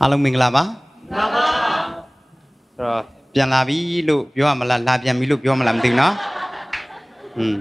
အားလုံးမင်္ဂလာပါမှန်ပါအဲ့တော့ပြန်လာပြီလို့ပြောရမလားလာပြန်ပြီလို့ပြောမလားမသိဘူးเนาะอืม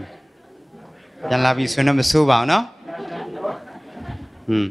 ပြန်လာပြီဆိုရင်တော့မဆိုးပါဘူးเนาะอืม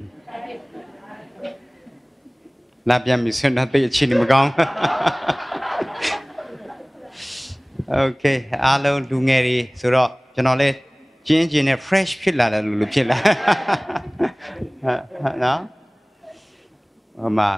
လာပြန်ပြီဆိုရင်တော့တိတ်အချင်းမကောင်းโอเคအားလုံးလူငယ်တွေဆိုတော့ကျွန်တော်လည်းကျင်းကျင်းနဲ့ fresh ဖြစ်လာတယ်လို့လို့ဖြစ်လာဟုတ်နော် ဟိုမှာ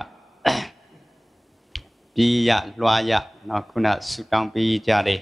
ပြီးရလွှားရနော်ခုနဆူတောင်းပြီးကြတယ်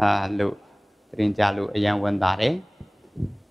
အာလို့တင်ကြလို့အရန်ဝန်တာတယ်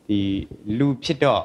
ဒီလူဖြစ်တော့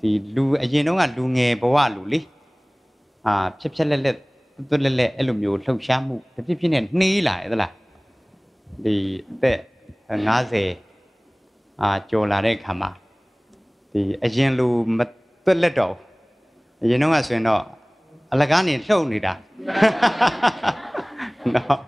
ဒီလူအရင်တော့ကလူငယ်ဘဝလူလေအာဖြစ်ဖြစ်လက်လက်သွတ်လက်လက်အဲ့လိုမျိုးလှုပ်ရှားမှုတစ်ဖြစ်ဖြစ်နဲ့နှေးလာရသလားဒီအသက်50အာကျော်လာတဲ့ခါမှာဒီအရင်လူမသွတ်လက်တော့အရင်တော့ကဆိုရင်တော့ အလကားနေလှုပ်နေတာနော်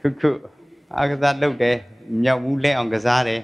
ခုခုအကစားလုပ်တယ်မြောက်ဘူးလဲအောင်ကစားတယ်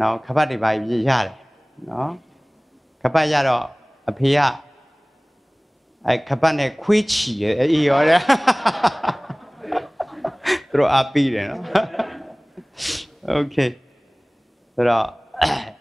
နော်ခပတ်တွေပါပြည့်ရတယ်နော်ခပတ်ရတော့အဖေကအဲခပတ်နဲ့ခွေးချီရအေးရောတဲ့သူတို့အပီးတယ်နော်โอเคဆိုတော့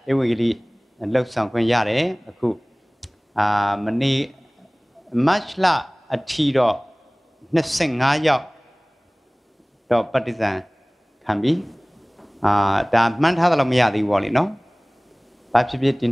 ဧဝံဂေလိလှုပ်ဆောင်ခွင့်ရတယ်အခု အာမနေ့မတ်လအထီတော့25ရောက်တော့ပฏิစံခံပြီအာဒါမှန်းထားသလောက်မရသေးဘူးပေါ့လေနော်ဘာဖြစ်ဖြစ်ဒီ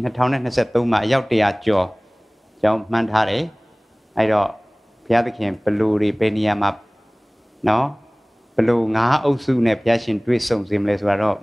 2023မှာအယောက်100ကျော်ကျောင်းမှန်းထားတယ်အဲ့တော့ဘုရားသခင်ဘလူတွေဘယ်နေရာမှာနော်ဘလူငါးအုပ်စုနဲ့ဘုရားရှင်တွေ့ဆုံစေမလဲဆိုတော့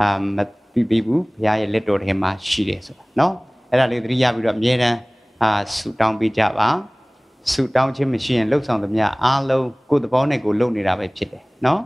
အာမသိပြီဘူးဘုရားရဲ့လက်တော်ထဲမှာရှိတယ်ဆိုတာနော်အဲ့ဒါလေးသတိရပြီးတော့အမြဲတမ်း အာဆူတောင်းပေးကြပါဆူတောင်းခြင်းမရှိရင်လှုပ်ဆောင်သမျှအားလုံးကိုယ်သဘောနဲ့ကိုယ်လုပ်နေတာပဲဖြစ်တယ်နော်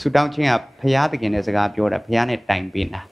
ဆူတောင်းခြင်းကဘုရားသခင်နဲ့စကားပြောတာဘုရားနဲ့တိုင်ပင်တာ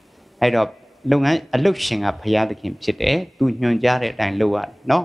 အဲ့တော့လုပ်ငန်းအလုပ်ရှင်ကဘုရားသခင်ဖြစ်တယ်သူညွှန်ကြားတဲ့အတိုင်းလုပ်ရတယ်နော်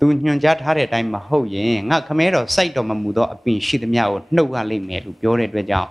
သူညွှန်ကြားထားတဲ့အတိုင်းမဟုတ်ရင်ငါခမဲတော်စိုက်တော်မမူသောအပင်ရှိသမျှကိုနှုတ်ရလိမ့်မယ်လို့ပြောတဲ့အတွက်ကြောင့်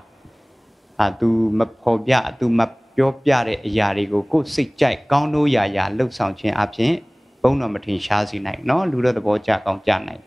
အာ तू မဖော်ပြ तू မပြောပြတဲ့အရာတွေကိုကိုယ်စိတ်ကြိုက်ကောင်းလို့ရာရာလှုပ်ဆောင်ခြင်းအပြင် ဘုံတော်မထင်ရှားစေနိုင်เนาะလူတော်သဘောကြကောင်းကြနိုင်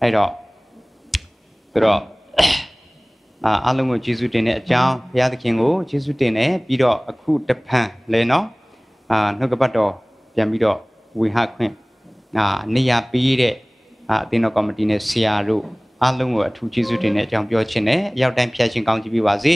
အဲ့တော့ပြီးတော့အာအားလုံးကိုယေရှုတင်တဲ့အကြောင်းဘုရားသခင်ကိုယေရှုတင်တယ်ပြီးတော့အခုတဖန်လဲเนาะအာနှုတ်ကပတ်တော်ပြန်ပြီးတော့ဝေဟခွင့်အာနေရာပေးတဲ့အသင်းတော်ကော်မတီနဲ့ဆရာတို့အားလုံးကိုအထူးကျေးဇူးတင်တဲ့အကြောင်းပြောချင်တယ်အရောက်တိုင်းဖျက်ရှင်ကောင်းချီးပေးပါစေ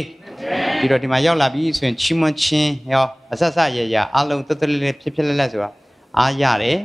ပြီးတော့ဒီမှာရောက်လာပြီဆိုရင်ချီးမွမ်းခြင်းရောအဆက်ဆက်ရရအားလုံးတက်တက်လေးလေးဖြစ်ဖြစ်လက်လက်ဆိုတာ အားရတယ်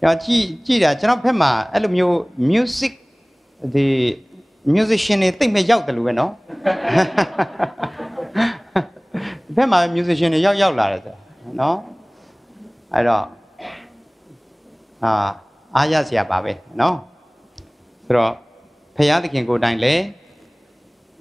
ကျွန်တော်ကြည့်ကြည့်တာကျွန်တော်ဖက်မှာအဲ့လိုမျိုး music ဒီ musician တွေတိတ်မဲ့ရောက်တယ်လို့ပဲเนาะဖက်မှာ musician တွေရောက်ရောက်လာတယ်ဆိုတာเนาะအဲ့တော့အာအားရစရာပါပဲเนาะဆိုတော့ဖရာသခင်ကိုယ်တိုင်လည်း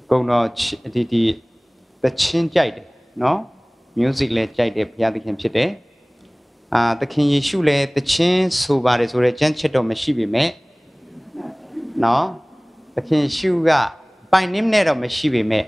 ဂုံတော်ဒီဒီတချင်းကြိုက်တယ်เนาะ music လည်းကြိုက်တယ်ဖရာသခင်ဖြစ်တယ် အာသခင်ယေရှုလည်းတခြင်းဆိုပါတယ်ဆိုတော့ကြမ်းချက်တော့မရှိပေမဲ့နော်သခင်ရှုကပိုင်နှင်းနဲ့တော့မရှိပေမဲ့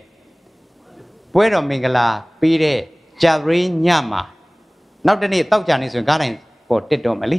ပွဲတော်မင်္ဂလာပေးတဲ့ဂျာရီညမှာနောက်တနေ့တောက်ကြနေဆိုရင်ကားတိုင်းပေါ်တက်တော့မလी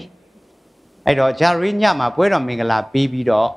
အဲ့တော့ဂျာရီညမှာပွဲတော်မင်္ဂလာပေးပြီးတော့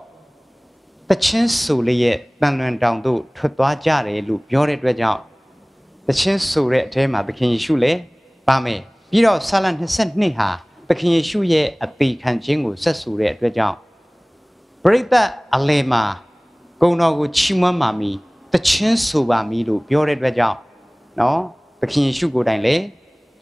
တချင်းဆိုလေးရဲ့တန်လွင်တောင်တို့ထွက်သွားကြတယ်လို့ပြောတဲ့အတွက်ကြောင့်တချင်းဆိုတဲ့အထဲမှာသခင်ယေရှုလည်းပါမယ် ပြီးတော့ဆာလန်22ဟာသခင်ယေရှုရဲ့အသေးခံခြင်းကိုဆက်ဆိုတဲ့အတွက်ကြောင့်ပရိသတ်အလယ်မှာဂုံတော်ကိုချီးမွမ်းပါမီတခြင်းဆိုပါမီလို့ပြောတဲ့အတွက်ကြောင့်နော်သခင်ယေရှုကိုယ်တိုင်လည်း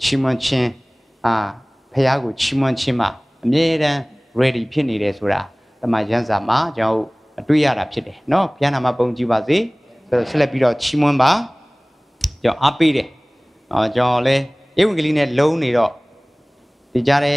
ချီးမွမ်းခြင်းအာဖခင်ကိုချီးမွမ်းခြင်းမှာအမြဲတမ်း ready ဖြစ်နေတယ်ဆိုတာတမန်ရန်စာမှာကျွန်တော်တွေ့ရတာဖြစ်တယ်နော်ဘုရားနာမပုံကြည့်ပါစေဆက်လက်ပြီးတော့ချီးမွမ်းပါကျွန်တော်အားပေးတယ်နော်ကျွန်တော်လည်း ဧဝံဂေလိနဲ့လုံးနေတော့ဒီကြားထဲ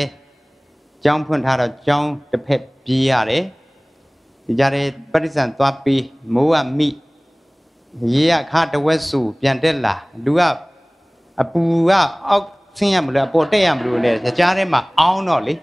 ကျောင်းဖွင့်ထားတော့ကျောင်းတစ်ဖက်ပြေးရတယ်ဒီကြားထဲပရိစ္ဆန်သွားပြီးမိုးကမိရေရခါတဝက်စုပြန်တက်လာလူကအပူကအောက်ဆင်းရမလို့အပေါ်တက်ရမလို့လေကြားထဲမှာအောင်းတော့လေ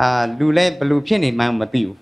အာလူလည်းဘလူဖြစ်နေမှန်းမသိဘူး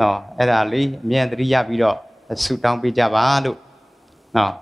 နော်အဲ့ဒါလေးအမြန်တတိရပြီးတော့ဆူတောင်းပေးကြပါလို့နော်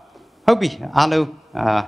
ဟုတ်ပြီအားလုံးအာ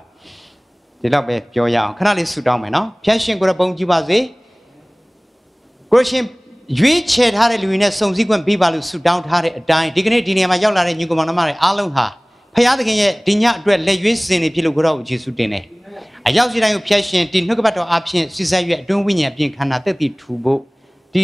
ဒီလောက်ပဲပြောရအောင်ခဏလေးဆူတောင်းမယ်နော်ဖျက်ရှင်ကိုရပုံကြည့်ပါစေကိုရှင်ရွေးချယ်ထားတဲ့လူတွေနဲ့စုံစည်းခွင့်ပေးပါလို့ဆုတောင်းထားတဲ့အတိုင်းဒီကနေ့ဒီနေရာမှာရောက်လာတဲ့ညီကောင်မောင်နှမတွေအားလုံးဟာဖခင်သခင်ရဲ့ဒီညအတွက်လက်ရွေးစင်နေဖြစ်လို့ကိုတော့ယေရှုတင်တယ်အရောက်စီတိုင်းကိုဖျက်ရှင်ဒီနှုတ်ကပတ်တော်အဖြစ်စစ်ဆက်ရွက်အတွင်းဝိညာဉ်အပြင်ခန္ဓာတက်တည်ထူဖို့ဒီ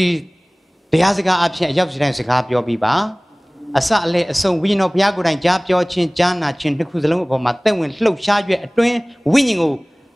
တရားစကားအဖြစ်အရောက်စီတိုင်းစကားပြောပြီးပါ အစအလေအစုံဝိညာဉ်တော်ဘုရားကိုယ်တိုင်ကြားပြောခြင်းကြားနာခြင်းတစ်ခုစလုံးအပေါ်မှာတက်ဝင်လှုပ်ရှားရွက်အတွင်းဝိညာဉ်ကို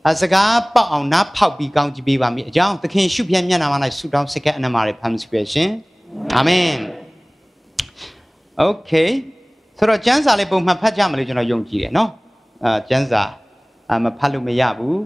အစကားပေါက်အောင်နားဖောက်ပြီးကောင်းကြည့်ပေးပါမိအကြောင်းသခင်ရှုပြမျက်နာမှာ၌ဆုတောင်းစကားအနမတွေဖမ်းစီပြရှင်အာမင်โอเคဆိုတော့ကျမ်းစာလေးပုံမှန်ဖတ်ကြမလို့ကျွန်တော်ယုံကြည်တယ်နော်အာကျမ်းစာအမဖတ်လို့မရဘူး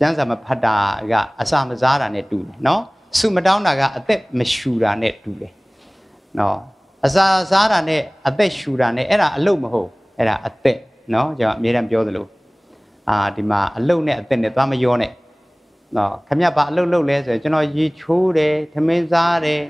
ကျမ်းစာမဖတ်တာကအစာမစားတာနဲ့တူတယ်နော်ဆုမတောင်းတာကအသက်မရှူတာနဲ့တူတယ်နော် အစာစားတာနဲ့အသက်ရှူတာနဲ့အဲ့ဒါအလုတ်မဟုတ်အဲ့ဒါအသက်နော်ကျွန်တော်အမြဲတမ်းပြောသလိုအာဒီမှာအလုတ်နဲ့အသက်နဲ့သွားမရောနဲ့နော်ခမရဘာအလုတ်လုတ်လဲဆိုရင်ကျွန်တော်ရေချိုးတယ်ထမင်းစားတယ်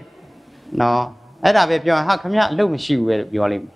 နော်အဲ့ဒါပဲပြောရင်ဟာခမရအလုတ်မရှိဘူးပဲပြောလိမ့်မယ်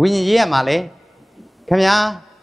ဝိညာဉ်ရေးရမှာလဲခမရ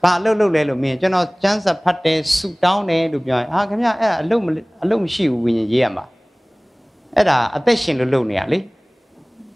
ဘာအလုတ်လုတ်လဲလို့မင်းကျွန်တော်စမ်းစပ်ဖတ်တယ်ဆူတောင်းတယ်လို့ပြောရင်ဟာခမရအဲ့ဒါအလုတ်အလုတ်မရှိဘူးဝိညာဉ်ရေးရမှာအဲ့ဒါအသက်ရှင်လို့လုပ်နေရလေ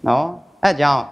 နော် အဲကြောင့်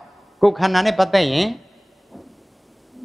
ကိုယ်ခန္ဓာနဲ့ပတ်သက်ရင်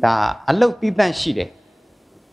ဒါအလုတ်တိတန့်ရှိတယ်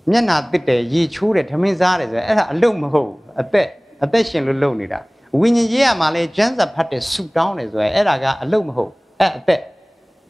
မျက်နာတစ်တယ်ရေချိုးတယ်ထမင်းစားတယ်ဆိုရင်အဲ့ဒါအလုတ်မဟုတ်အသက်အသက်ရှင်လို့လုပ်နေတာဝိညာဉ်ရေးရမှာလဲကျမ်းစာဖတ်တယ်ဆူတောင်းတယ်ဆိုရင်အဲ့ဒါကအလုတ်မဟုတ်အဲ့အသက်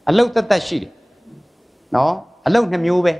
အလုတ်သက်သက်ရှိတယ်နော်အလုတ်နှမျိုးပဲ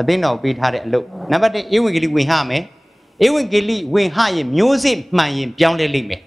အသိတော်ပေးထားတဲ့အလုတ်နံပါတ်1ဧဝံဂေလိဝင်ဟမယ်ဧဝံဂေလိဝင်ဟရင်မျိုးစစ်မှန်ရင်ပြောင်းလဲလိမ့်မယ်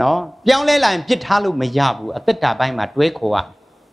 နော်ပြောင်းလဲလာရင်ပြစ်ထားလို့မရဘူးအသက်တာပိုင်းမှာတွဲခေါ်ရ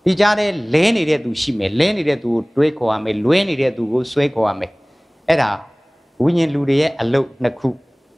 ဒီကြားထဲလဲနေတဲ့သူရှိမယ်လဲနေတဲ့သူကိုတွဲခေါ်ရမယ်လွဲနေတဲ့သူကိုဆွဲခေါ်ရမယ်အဲ့ဒါဝိညာဉ်လူတွေရဲ့အလုတ်နှစ်ခု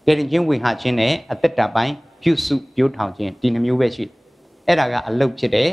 ကယ်တင်ခြင်းဝင်ဟာခြင်းနဲ့အသက်တာပိုင်းပြုစုပြိုးထောင်ခြင်းဒီနှမျိုးပဲရှိတယ်အဲ့ဒါကအလုတ်ဖြစ်တယ်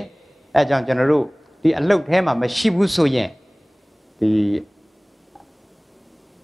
အဲကြောင့်ကျွန်တော်တို့ဒီအလုတ်ထဲမှာမရှိဘူးဆိုရင်ဒီ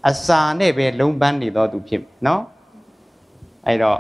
အစာနဲ့ပဲလုံးပန်းနေတော့သူဖြစ်နော်အဲ့တော့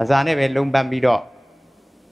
အစာနဲ့ပဲလုံးပန်းပြီးတော့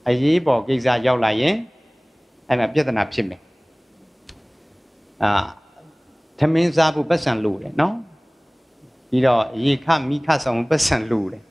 အရေးပေါ်ကိစ္စရောက်လာရင်အဲ့မှာပြဿနာဖြစ်မယ်အာသမင်းစားဖို့ပတ်စံလို့တယ်နော်ပြီးတော့ရေခမိခဆောင်ပတ်စံလို့တယ်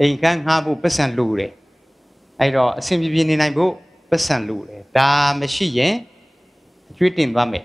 အိမ်ခန်းငှားဖို့ပတ်စံလို့တယ်အဲ့တော့အဆင်ပြေပြေနေနိုင်ဖို့ပတ်စံလို့တယ်ဒါမရှိရင်အကျွေးတင်သွားမယ်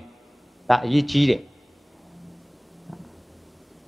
ဒါအရေးကြီးတယ်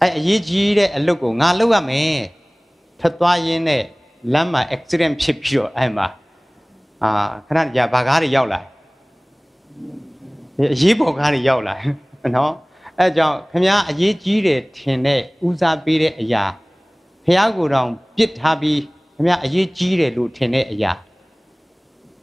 အဲ့အရေးကြီးတဲ့အလုပ်ကိုငါလုပ်ရမယ်ထပ်သွားရင်းနဲ့ လမ်းမှာ accident ဖြစ်ပြီးတော့အဲ့မှာအာခဏကြာဘာကားတွေရောက်လာအရေးပေါ်ကားတွေရောက်လာနော်အဲကြောင့်ခမည်းအရေးကြီးတယ်ထင်တဲ့ဦးစားပေးတဲ့အရာဖះကိုယ်တော်ပြစ်ထားပြီးခမည်းအရေးကြီးတယ်လို့ထင်တဲ့အရာ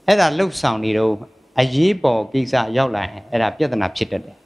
အဲ့ဒါလှုပ်ဆောင်နေတော့အရေးပေါ်ကိစ္စရောက်လာရင်အဲ့ဒါပြဿနာဖြစ်တတ်တယ်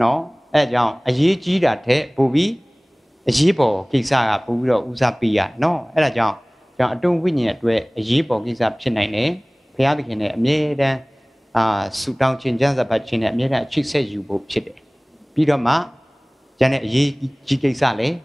နော်အဲကြောင့်အရေးကြီးတာတဲ့ပို့ပြီးအရေးပေါ်ကိစ္စကပို့ပြီးတော့ဦးစားပေးရနော်အဲ့ဒါကြောင့် ကျွန်တော်အတွင်းဝိညာဉ်အတွက်အရေးပေါ်ကိစ္စဖြစ်နိုင်တယ်ဘုရားသခင်နဲ့အမြဲတမ်းအာဆူတောင်းခြင်းကြံစပတ်ခြင်းနဲ့အမြဲတမ်းအချိတ်ဆက်ယူဖို့ဖြစ်တယ်ပြီးတော့မှကျန်တဲ့အရေးကြီးကိစ္စလည်း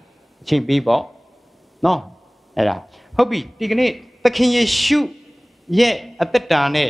အချိန်ပေးပေါ့နော်အဲ့ဒါဟုတ်ပြီဒီကနေ့သခင်ယေရှုရဲ့အသက်တာနဲ့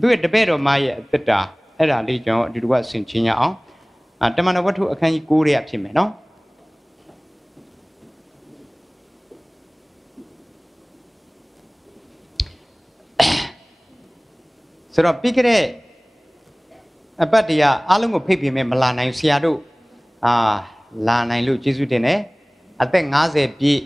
သူ့ရဲ့တပည့်တော်မရဲ့အသက်တာအဲ့ဒါလေးကျွန်တော်အတူတူကဆင်ခြင်ရအောင်အာတမန်တော်ဝတ္ထုအခန်းကြီး9ရဲ့ဖြစ်မယ်နော် ဆိုတော့ပြီးခဲ့တဲ့အပတ်တရအားလုံးကိုဖိတ်ပြင်မဲ့မလာနိုင်ဆရာတို့အာလာနိုင်လို့ကျေးဇူးတင်တယ်အသက်50ပြည့်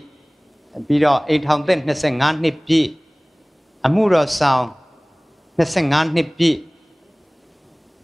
ပြီးတော့အိမ်ထောင်သက်25နှစ်ပြည့်အမှုတော်ဆောင်25နှစ်ပြည့်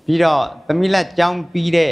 ပြီးတော့သမီးလက်ကျောင်းပြီးတဲ့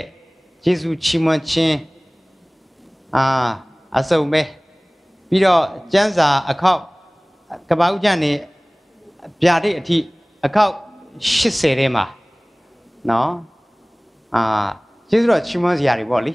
ယေရှုချီးမွမ်းခြင်းအာအစုံပဲပြီးတော့ကျမ်းစာအခောက်ကပ္ပဦးကျန်နေဗျာဒိတ်အထိအခောက် 80ထဲမှာနော်အာကျေးဇူးတော်ချီးမွမ်းစရာတွေပေါ့လေ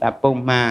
ဒါပုံမှန်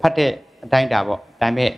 ဖတ်တဲ့အတိုင်းတာပေါ့ဒါပေမဲ့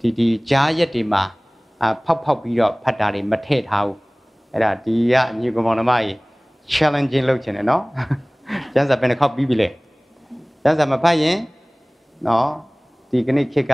ဒီဒီကြားရက်တွေမှာအာဖောက်ဖောက်ပြီးတော့ဖတ်တာတွေမထည့်ထားဘူးအဲ့ဒါဒီကညီကောင်မောင်နှမကြီး challenging လုပ်ချင်တယ်နော်ကျန်းစာပဲတစ်ခေါက်ပြီးပြီလေကျန်းစာမဖတ်ရင်နော်ဒီကနေ့ခေတ်က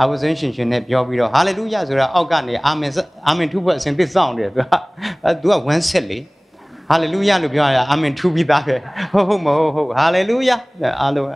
အဝဇင်းရှင်ရှင်နဲ့ပြောပြီးတော့ဟာလေလုယဆိုတာအောက်ကနေအာမင်အာမင်ထုဖို့အစဉ်သစ်စောင့်တယ်သူကသူကဝမ်းဆက်လေဟာလေလုယလို့ပြောရတာအာမင်ထုပြီးသားပဲဟုတ်ဟုတ်မဟုတ်ဟုတ်ဟာလေလုယအားလုံး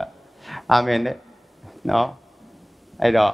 အာမင်နဲ့နော်အဲ့တော့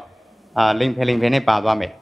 အာလိန်ဖယ်လိန်ဖယ်နဲ့ပါသွားမယ်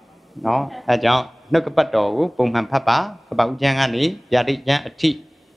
နော်အဲကြောင့်နှုတ်ကပတ်တော်ကိုပုံမှန်ဖတ်ပါကပ္ပဦးကျမ်းကနေဗျာဒိကျမ်းအထိ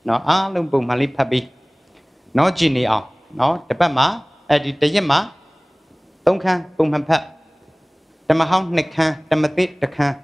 နော်အားလုံးပုံမှန်လေးဖတ်ပြီးနော်ကြည်နေအောင်နော်တစ်ပတ်မှာအဲဒီတစ်ရက်မှာသုံးခန်းပုံမှန်ဖတ် ဓမ္မဟောင်းနှစ်ခန်းဓမ္မသစ်တစ်ခန်း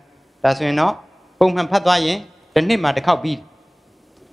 ဒါဆိုရင်တော့ပုံမှန်ဖတ်သွားရင်တစ်နှစ်မှာတစ်ခေါက်ပြီး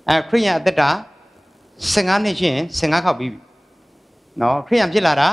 အဲခရိယအသက်တာ15နှစ်ရှိရင်15ခေါက်ပြီးပြီနော်ခရိယဖြစ်လာတာ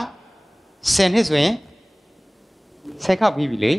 10နှစ်ဆိုရင်10ခေါက်ပြီးပြီလေ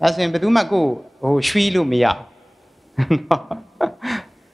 အဲဆိုရင်ဘယ်သူမှကိုဟိုရွှီလို့မရ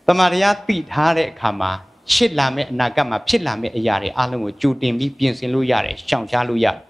တမာရရတိထားတဲ့အခါမှာရှစ်လာမယ့်အနာဂတ်မှာဖြစ်လာမယ့်အရာတွေအလုံးကိုကြိုတင်ပြီးပြင်ဆင်လို့ရတယ်ရှောင်ရှားလို့ရတယ်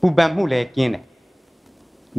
ပူပန်မှုလည်းကင်းတယ်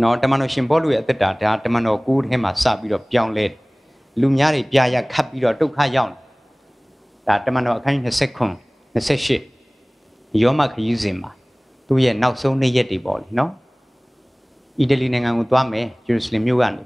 နော်တမန်တော်ရှင်ဘောလူရဲ့အသက်တာဒါတမန်တော်ကိုးထဲမှာစပြီးတော့ပြောင်းလဲလူများတွေပြာရခတ်ပြီးတော့ဒုက္ခရောက်တယ်ဒါတမန်တော်အခန်းကြီး29 28ယောမခရီးစဉ်မှာသူ့ရဲ့နောက်ဆုံးနေ့ရက်တွေပေါ့လေနော်အီတလီနိုင်ငံကိုသွားမယ်ဂျေရုဆလင်မြို့ကနေ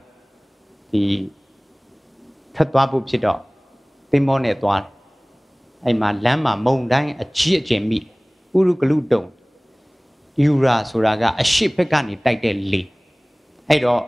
ဒီထပ်သွားဖို့ဖြစ်တော့သင်္ဘောနဲ့သွားတယ်အဲ့မှာလမ်းမှာမုံတိုင်းအကြီးအကျယ်မိဥရုကလူတုံ ယူရာဆိုတာကအရှိဘက်ကနေတိုက်တဲ့လေအဲ့တော့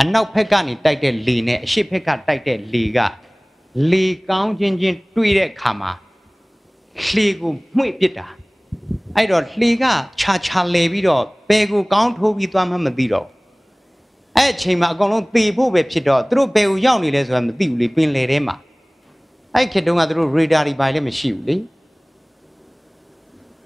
အနောက်ဘက်ကနေတိုက်တဲ့လေနဲ့အရှိဘက်ကတိုက်တဲ့လေကလေကောင်းချင်းချင်းတွေ့တဲ့အခါမှာလှေကိုမှွေ့ပစ်တာအဲ့တော့လှေကခြာခြာလဲပြီးတော့ဘယ်ကိုကောင်းထိုးပြီးသွားမှမသိတော့အဲ့အချိန်မှာအကုန်လုံးသေဖို့ပဲဖြစ်တော့သူတို့ဘယ်ကိုရောက်နေလဲဆိုတာမသိဘူးလေပင်လယ်ထဲမှာအဲ့ခေတ်တုန်းကသူတို့ရေဒါတွေပိုင်းလည်းမရှိဘူးလေ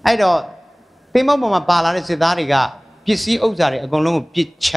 အဲ့တော့ သင်္ဘောပေါ်မှာပါလာတဲ့စစ်သားတွေကပစ္စည်းဥစ္စာတွေအကုန်လုံးကိုပစ်ချ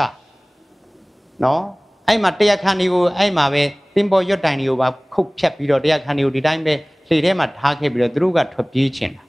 နော်အဲ့မှာတရားခံတွေကိုအဲ့မှာပဲသင်္ဘောရွတ်တိုင်တွေကိုပါခုတ်ဖြတ်ပြီးတော့တရားခံတွေကိုဒီတိုင်းပဲလှေထဲမှာထားခဲ့ပြီးတော့သူတို့ကထွက်ပြေးချင်တာ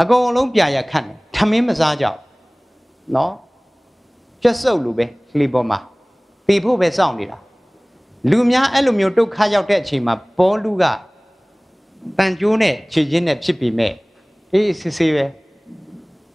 အကုန်လုံးပြာရခတ်တယ်ထမင်းမစားကြဘူးနော်ပြက်စုပ်လိုပဲလှေပေါ်မှာပေဖို့ပဲစောင့်နေတာလူများအဲ့လိုမျိုးဒုက္ခရောက်တဲ့အချိန်မှာဘောလူကတန်ကျိုးနဲ့ခြေချင်းနဲ့ဖြစ်ပြီးမဲ့အေးစစ်စစ်ပဲ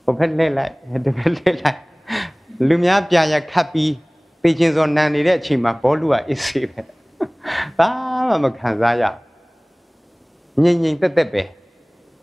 ဟိုဘက်လှည့်လိုက်ဒီဘက်လှည့်လိုက်လူများပြာရခတ်ပြီးပေချင်းစောနန်နေတဲ့အချိန်မှာဘောလူကအေးစစ်ပဲဘာမှမခံစားရငြိမ်ငြိမ်သက်သက်ပဲ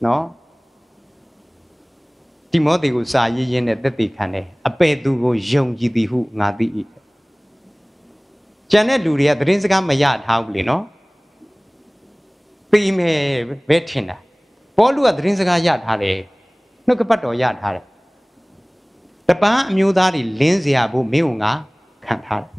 နော်တိမောသေကိုစာရေးရင်းနဲ့သက်သေခံတယ်အပေသူကိုယုံကြည်သည်ဟုငါသိ၏ကျန်တဲ့လူတွေကသတင်းစကားမရထားဘူးလေနော်ပြီးမယ်ပဲထင်တာဘောလူကသတင်းစကားရထားတယ် နှုတ်ကပတ်တော်ရထားတယ်တပန်းအမျိုးသားတွေလင်းเสียဖို့မင်းကငါခံထားတယ်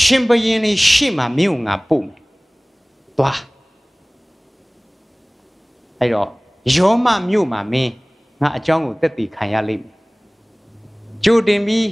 ရှင်ဘရင်လေးရှေ့မှာမင်းကငါပို့မယ်သွားအဲ့တော့ယောမမြို့မှာမင်းငါအကြောင်းကိုတက်တည်ခံရလိမ့်မယ်ကြိုတင်ပြီး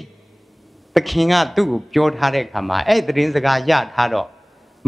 သခင်ကသူ့ကိုပြောထားတဲ့အခါမှာအဲ့သတင်းစကားရထားတော့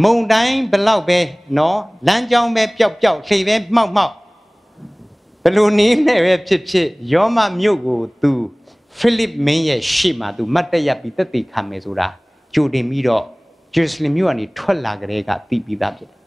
မုံတိုင်းဘလောက်ပဲနော်လမ်းကြောင်းပဲပျောက်ပျောက်လှေပဲမှောက်မှောက် ဘလို့နည်းနဲ့ပဲဖြစ်ဖြစ်ယောမမြို့ကိုသူဖိလိပမင်းရဲ့ရှေ့မှာသူမတ်တရပြီးတက်တည်ခံမယ်ဆိုတာကြိုတင်ပြီးတော့ဂျေရုဆလင်မြို့ကနေထွက်လာကြတဲ့ကတည်ပြီးသားဖြစ်တယ်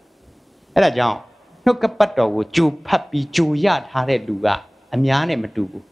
အဲ့ဒါကြောင့်နှုတ်ကပတ်တော်ကိုကြိုဖတ်ပြီးကြိုရထားတဲ့လူကအများနဲ့မတူဘူး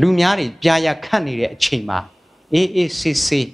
လူများတွေပြာရခတ်နေတဲ့အချိန်မှာအေးအေးဆေးဆေး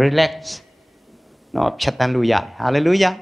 relax နော်ဖြတ်တန်းလို့ရတယ် hallelujah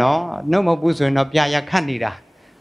နော်နှုတ်မဟုတ်ဘူးဆိုရင်တော့ပြာရခတ်နေတာ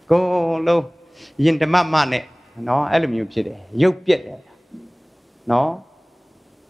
ကိုလုံး ယင်တမမနဲ့နော်အဲ့လိုမျိုးဖြစ်တယ်ရုပ်ပြက်တယ်နော်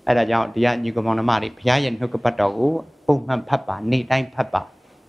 အဲ့ဒါကြောင့်ဒီကညီကောင်မတွေဘုရားရဲ့နှုတ်ကပတ်တော်ကိုပုံမှန်ဖတ်ပါနေ့တိုင်းဖတ်ပါ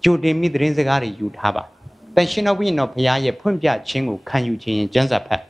ကြိုတင်မိသတင်းစကားတွေယူထားပါတန်ရှင်တော်ဝိညာဉ်တော်ဘုရားရဲ့ဖွင့်ပြခြင်းကိုခံယူခြင်းကျမ်းစာဖတ်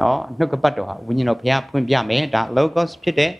နော်နှုတ်ကပတ်တော်ဟာဝိညာဉ်တော်ဘုရားဖွင့်ပြမယ်ဒါ logos ဖြစ်တယ်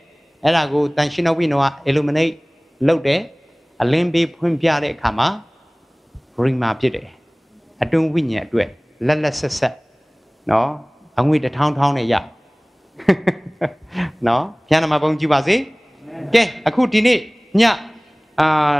အဲ့ဒါကိုတန်ရှင်တော်ဝိညာဉ်တော်က illuminate လုပ်တယ်အလင်းပေးဖွင့်ပြတဲ့အခါမှာ rima ဖြစ်တယ်အတွင်းဝိညာဉ်အတွက် လက်လက်ဆက်ဆက်နော်အငွေတထောင်းထောင်းနဲ့ရနော်ဘုရားနာမပုံကြည့်ပါစေကဲအခုဒီနေ့ညအာ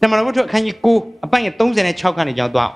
တမန်တော်ဝတ္ထုအခန်းကြီး9အပိုင်36ခန်းနေကြောင်းသွား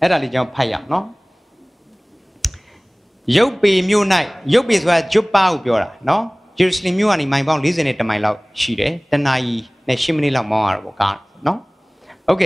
အဲ့ဒါလေးကြောင့်ဖတ်ရအောင်နော်ရုပ်ပေမြို့၌ရုပ်ပေဆိုတာဂျွပါကိုပြောတာနော် ဂျေရုဆလင်မြို့ကနေမိုင်ပေါင်း40နဲ့တမိုင်လောက်ရှိတယ်တနာရီနဲ့10မိနစ်လောက်မောင်းရတော့ကားနော်โอเค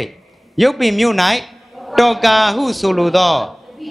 ရုပ်ပေမြို့၌တော်ကာဟုဆိုလိုသော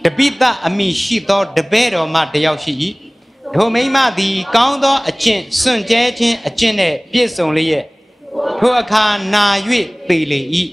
တပိတအမိရှိသောတပည့်တော်မှတယောက်ရှိ၏ထိုမိမသည်ကောင်းသောအကျင့်စွန့်ကြဲခြင်းအကျင့်နှင့်ပြည့်စုံလျက်ထိုအခါနာ၍ပေလေ၏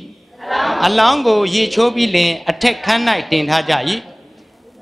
အလောင်းကိုရေချိုးပြီးလင် အထက်ခန်း၌တင်ထားကြ၏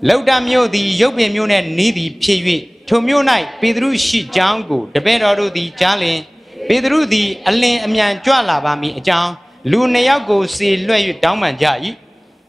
လုဒ္ဒမြို့သည်ရုပ်ပင်မြို့နှင့်နီးသည်ဖြစ်၍ ထိုမြို့၌ပေတရုရှိကြောင်းကိုတပည့်တော်တို့သည်ကြားလျင်ပေတရုသည်အလင်းအမြန်ကြွလာပါမည်အကြောင်းလူနှစ်ယောက်ကိုစေလွှဲ့၍တောင်းပန်ကြ၏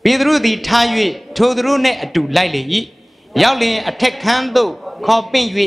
ပေတရုသည်ထား၍ထိုသူတို့နှင့်အတူလိုက်လေ၏ရောက်လျင်အထက်ခန်းသို့ခေါ်ပင့်၍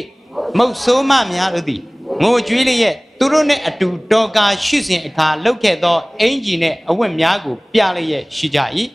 မုတ်ဆိုးမများတို့သည်ငိုကြွေးလျက်သူတို့နှင့်အတူတော်ကာရှိစဉ်အခါလှုပ်ခဲ့သောအင်ဂျီနှင့်အဝတ်များကိုပြလျက်ရှိကြ၏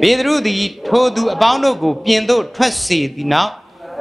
ပေတရုသည်ထိုသူအပေါင်းတို့ကိုပြင်သို့ထွက်စေသည်နောက်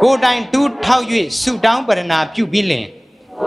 ကိုယ်တိုင်တူးထောက်၍ဆုတောင်းပရဏာပြုပြီးလင်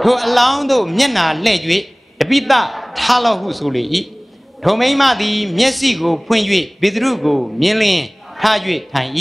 ထိုအလောင်းတို့မျက်နာလှဲ့၍တပိတထားလောက်ဟုဆိုလေ၏ထိုမိမသည် မျက်စိကိုဖွင့်၍ပေတရုကို မြင်လျင်ထား၍ထိုင်၏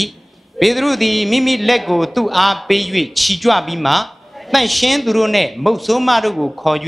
ပေတရုသည်မိမိလက်ကို သူ့အားပေး၍ခြိကြွပြီးမှတန့်ရှင်းသူတို့နှင့်မုတ်ဆိုးမတို့ကိုခေါ်၍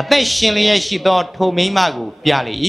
အသက်ရှင်လျက်ရှိသော ထိုမိမကို ပြလေ၏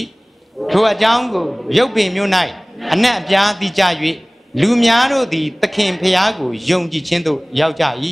ထိုအကြောင်းကိုရုပ်ပင်မြို့၌အနက်အပြားသိကြ၍ လူများတို့သည်သခင်ဖျားကိုယုံကြည်ခြင်းသို့ရောက်ကြ၏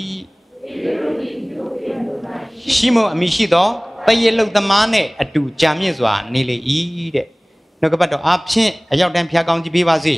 ရှိမုန်အမိရှိသောတရေလုတ်သမားနဲ့အတူကြာမြင့်စွာနေလေ၏တဲ့နှုတ်ကပတ်တော်အဖြစ်အရောက်တန်းဖျားကောင်းကြည့်ပေးပါစေ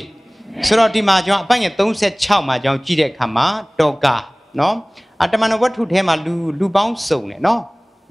ဆိုတော့ဒီမှာကျွန်တော်အပိုင်ငယ်36မှာကျွန်တော်ကြည့်တဲ့အခါမှာတော်ကာနော်အတမန်တော်ဝတ္ထုထဲမှာလူလူပေါင်းစုံတယ်နော်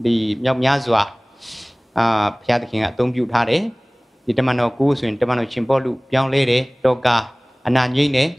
ဒီမြောက်များစွာအာဘုရားသခင်ကအသုံးပြုထားတယ်ဒီတမန်တော်ကိုဆိုရင်တမန်တော်ရှင်ပေါလုပြောင်းလဲတယ်တော်ကာ အနာငိမ့်တယ်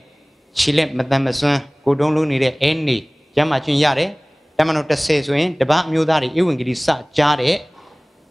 ခြေလက်မတန်မစွမ်းကိုတုံးလုံးနေတဲ့အဲနေရမှချင်းရတယ်တမန်တော်30ဆိုရင်တပအမျိုးသားတွေဧဝံဂေလိစကြားတဲ့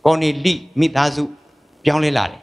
ကော်နေလိမိသားစုပြောင်းလဲလာတယ်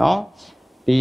နော်ဒီ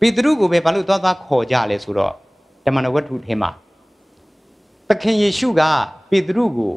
ပေတရုကိုပဲဘာလို့သွားသွားခေါ်ကြလဲဆိုတော့တမန်တော်ဝတ္ထုထဲမှာသခင်ယေရှုကပေတရုကို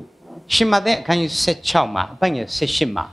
ရှင်မသက်အခန်းကြီး16မှာအပိုင်ငယ်18မှာ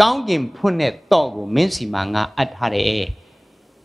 ကောင်းကင်ဖွင့်တဲ့တော့ကိုမင်းစီမှာငါအပ်ထားတယ်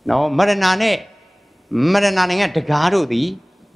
နော်မရဏနဲ့ မရဏနိုင်ငံတကားတို့သည်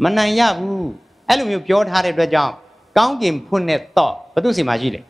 မနိုင်ရဘူးအဲ့လိုမျိုးပြောထားတဲ့အတွက်ကြောင့်ကောင်းကင်ဖွင့်တဲ့တော့ဘသူစီမှာရှိလဲ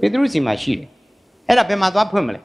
ပေတရုစီမှာရှိတယ်အဲ့ဒါဘယ်မှာသွားဖွင့်မလဲ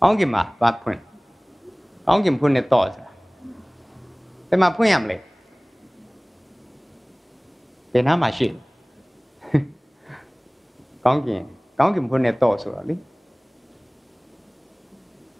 ကောင်းကင်မှာသွားဖွင့်ကောင်းကင်ဖွင့်တဲ့တော့ဆိုတာဘယ်မှာဖွင့်ရမလဲဘယ်နားမှာရှိလဲကောင်းကင်ကောင်းကင်ဖွင့်တဲ့တော့ဆိုတော့လေ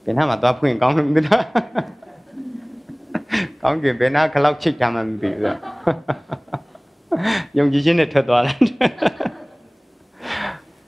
ဘယ်နားမှာသွားဖွင့်ကောင်းလို့မသိတာကောင်းကင်ဘယ်နားခလောက်ချိတ်ထားမှမသိဘူးဆိုယုံကြည်ခြင်းနဲ့ထွက်သွားတယ်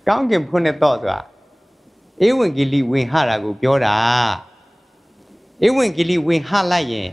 ကောင်းကင်ဖွင့်တဲ့တော့ဆိုတာဧဝံဂေလိဝင်ဟတာကိုပြောတာဧဝံဂေလိဝင်ဟလိုက်ရင်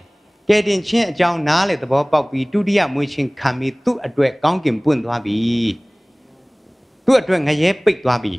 ကဲတင်ချင်းအကြောင်းနားလေသဘောပေါက်ပြီးဒုတိယမွေးချင်းခံပြီးသူ့အတွက်ကောင်းကင်ပွင့်သွားပြီသူ့အတွက်ငရဲပိတ်သွားပြီ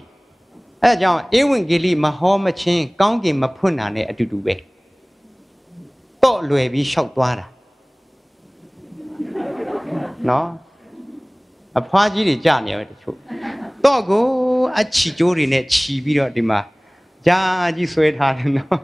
အဲဒါကြောင့်ဧဝံဂေလိမဟောမချင်းကောင်းကင်မဖွင့်တာနဲ့အတူတူပဲတော့လွယ်ပြီးလျှောက်သွားတာနော်အဖွားကြီးတွေကြာနေတယ်တချို့တော့ကိုအချီကျိုးတွေနဲ့ခြီပြီးတော့ဒီမှာကြာကြီးဆွဲထားတယ်နော်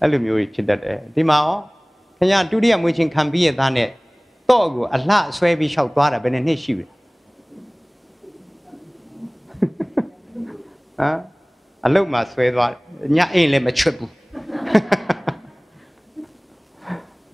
အဲ့လိုမျိုးကြီးဖြစ်တတ်တယ်ဒီမှာရောခင်ဗျာဒုတိယမွေးချင်းခံပြီးရသားနဲ့တော့ကိုအလှဆွဲပြီးလျှောက်သွားတာဘယ်နဲ့နှစ်ရှိပြီ ဟမ်အလုတ်မှာဆွဲသွားညအိမ်လည်းမချွတ်ဘူး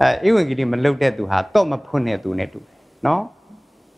အဲဧဝံဂေလိမလုတ်တဲ့သူဟာတော့မဖွင့်တဲ့သူနဲ့တူတယ်နော်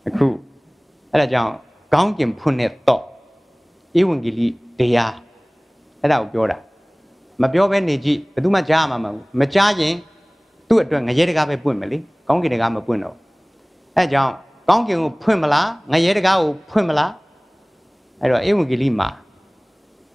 အခုအဲ့ဒါကြောင့်ကောင်းကင်ဖွင့်တဲ့တော့ဧဝံဂေလိတရားအဲ့ဒါကိုပြောတာမပြောဘဲနေကြည့်ဘယ်သူမှကြားမှာမဟုတ်မကြားရင်သူ့အတွက်ငရဲတကားပဲပွင့်မယ်လေကောင်းကင်တကားမပွင့်တော့အဲ့ကြောင့်ကောင်းကင်ကိုဖွင့်မလားငရဲတကားကိုဖွင့်မလားအဲ့တော့ဧဝံဂေလိမှာ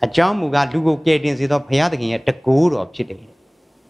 အကြောင်းမူကားလူကိုကယ်တင်စေသောဘုရားသခင်ရဲ့တကူတော်ဖြစ်တယ်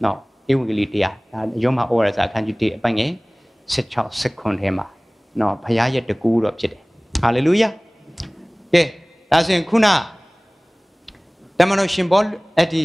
နော်ဧဝံဂေလိတရားဒါရုံးမှာဩဝါဒစာအခန်းကြီး1အပိုင်းငယ်16 19ထဲမှာနော်ဘုရားရဲ့တကူတော်ဖြစ်တယ်ဟာလေလုယာကဲဒါဆိုရင်ခုနတမန်တော်ရှင်ဘောအဲ့ဒီ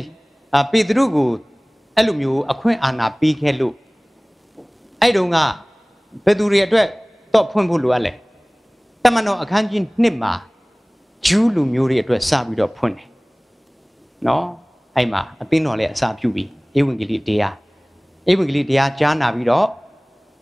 ပေတရုကိုအဲ့လိုမျိုးအခွင့်အာဏာပေးခဲ့လို့အဲ့တုန်းကဘယ်သူတွေအတွက်တော့ဖွင့်ဖို့လိုအပ်လဲတမန်တော်အခန်းကြီး1မှာဂျူးလူမျိုးတွေအတွက်စပြီးတော့ဖွင့်တယ် နော်အဲ့မှာအသင်းတော်လည်းအစာပြုပြီးဧဝံဂေလိတရားဧဝံဂေလိတရားကြားနာပြီးတော့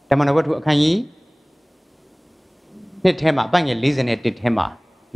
တမန်တော်ဝတ္ထုအခန်းကြီးနှစ်ထဲမှာအပိုင်ငယ်41ထဲမှာ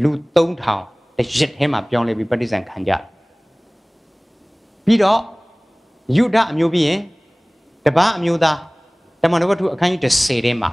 လူ3000တရက်ထဲမှာပြောင်းလဲပြီးပဋိစ္စံခံကြတယ်ပြီးတော့ယုဒအမျိုးပြီးရင်တပားအမျိုးသားတမန်တော်ဝတ္ထုအခန်းကြီး30ထဲမှာ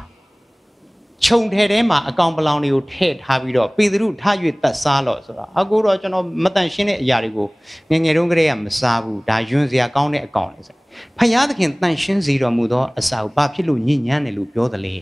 ခြုံထဲထဲမှာအကောင်ပလောင်တွေကိုထည့်ထားပြီးတော့ပေတရုထား၍တတ်စားလို့ဆိုတာအကူတော့ကျွန်တော်မတန်ရှင်းတဲ့အရာတွေကိုငငယ်တုန်းကတည်းကမစားဘူးဒါယွန်းစရာကောင်းတဲ့အကောင်လေဆိုဖယားသခင်တန်ရှင်းစေတော်မူသောအစာကိုဘာဖြစ်လို့ညဉ့်ညမ်းတယ်လို့ပြောသလဲ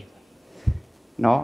နော်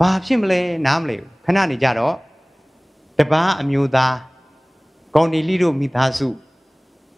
ဘာဖြစ်မလဲနားမလဲခဏနေကြတော့တပားအမျိုးသားကော်နီလီတို့မိသားစု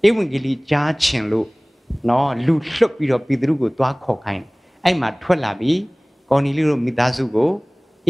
ဧဝံဂေလိကြားချင်လို့နော်လူလွတ်ပြီးတော့ပြည်သူကိုသွားခေါ်ခိုင်းအဲ့မှာထွက်လာပြီး ကော်နီလီတို့မိသားစုကို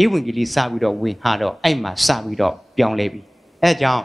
ဧဝံဂေလိစပြီးတော့ဝင်ဟာတော့အဲ့မှာစပြီးတော့ပြောင်းလဲပြီအဲကြောင့်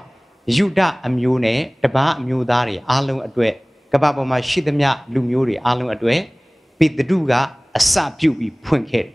ယူဒအမျိုးနဲ့တပားအမျိုးသားတွေအားလုံးအတွက်ကမ္ဘာပေါ်မှာရှိသမျှလူမျိုးတွေအားလုံးအတွက်ပိတတုကအစပြုတ်ပြီးဖွင့်ခဲ့တယ်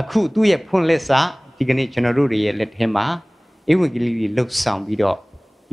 အခုသူ့ရဲ့ဖွင့်လက်စာဒီကနေ့ကျွန်တော်တို့တွေရဲ့လက်ထဲမှာဧဝံဂေလိတွေလှုပ်ဆောင်ပြီးတော့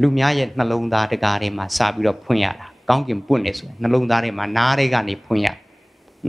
လူများရဲ့နှလုံးသားတကားထဲမှာစပြီးတော့ဖွင့်ရတာကောင်းကင်ပွင့်နေဆိုရင်နှလုံးသားထဲမှာနားထဲကနေဖွင့်ရ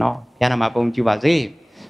နော်ဘုရားနာမှာပုံကြည့်ပါစေ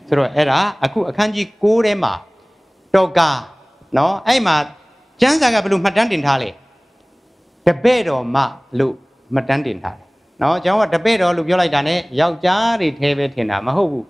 ဆိုတော့အဲ့ဒါအခုအခန်းကြီး6ထဲမှာတော့ကာနော်အဲ့မှာကျမ်းစာကဘယ်လိုမှတ်တမ်းတင်ထားလဲတပဲ့တော်မလို့မှတ်တမ်းတင်ထားတယ်နော်ကျွန်တော်ကတပဲ့တော်လို့ပြောလိုက်တာ ਨੇ ယောက်ျားတွေထဲပဲထင်တာမဟုတ်ဘူး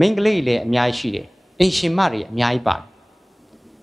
မိန်းကလေးတွေလည်းအများကြီးရှိတယ်အင်ရှင်မတွေအများကြီးပါတယ်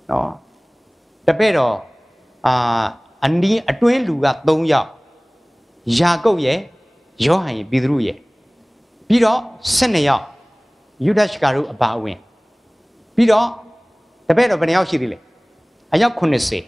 နော်တပဲ့တော်အာအနီးအတွင်းလူက3ယောက်ယာကုပ်ရဲ့ယောဟန်ရဲ့ပိသရုရဲ့ပြီးတော့12ယောက် ယူဒရှကာရုအပါအဝင်ပြီးတော့တပည့်တော်ဘယ်နှယောက်ရှိသေးလဲအယောက်80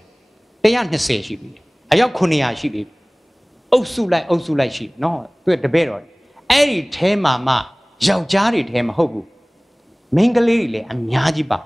120ရှိပြီအယောက်900ရှိပြီအုပ်စုလိုက်အုပ်စုလိုက်ရှိနော်သူတပည့်တော်အဲ့ဒီထဲမှာမှယောက်ျားတွေထဲမဟုတ်ဘူးမိန်းကလေးတွေလည်းအများကြီးပါ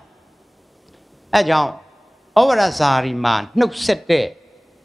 အဲကြောင့်ဩဝရစာရီမှာနှုတ်ဆက်တဲ့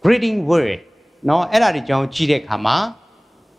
greeting word เนาะအဲ့ဒါတွေကြောင်းကြည့်တဲ့အခါမှာ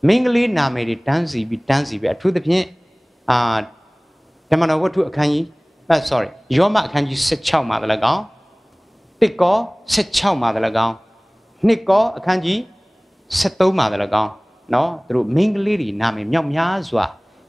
မင်္ဂလေးနာမည်တွေတန်းစီပြီးတန်းစီပြီးအထူးသဖြင့်အာ ဓမ္မတော်ဝတ္ထုအခန်းကြီးအဲ sorry ယောမအခန်းကြီး16မှာတလည်းကောင်းတစ်ကော16မှာတလည်းကောင်းနှစ်ကောအခန်းကြီး73မှာတလည်းကောင်းနော်သူတို့မိန်းကလေးတွေနာမည်မြောက်များစွာ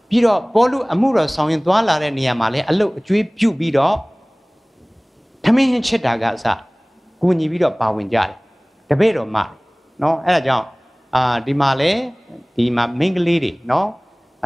ပြီးတော့ပေါလုအမှုတော်ဆောင်ရင်သွားလာတဲ့နေရာမှာလဲအလုတ်အကျွေးပြုတ်ပြီးတော့ဓမင်းဟင်းချစ်တာကအစကူညီပြီးတော့ပါဝင်ကြတယ်တပည့်တော်မှနော်အဲ့ဒါကြောင့်အာဒီမှာလဲဒီမှာမိန်းကလေးတွေနော်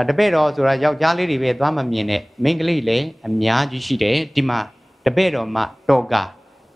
တပည့်တော်ဆိုတာယောက်ျားလေးတွေပဲသွားမမြင်နဲ့မိန်းကလေးလည်းအများကြီးရှိတယ်ဒီမှာတပည့်တော်မတော်ကာ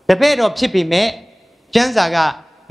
တပည့်တော်ဖြစ်ပြီမဲ့ကျမ်းစာက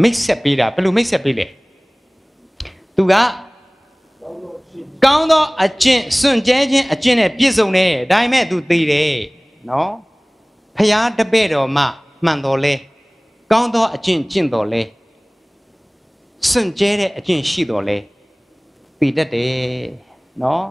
မိတ်ဆက်ပေးတာဘယ်လိုမိတ်ဆက်ပေးလဲသူကကောင်းသောအကျင့်စွန့်ကြဲခြင်းအကျင့်နဲ့ပြည့်စုံတယ်ဒါပေမဲ့သူသိတယ်နော်ဖျားတပည့်တော်မှမှန်တော်လဲကောင်းသောအကျင့်ကျင့်တော်လဲစွန့်ကြဲတဲ့အကျင့်ရှိတော်လဲသိတတ်တယ် နော်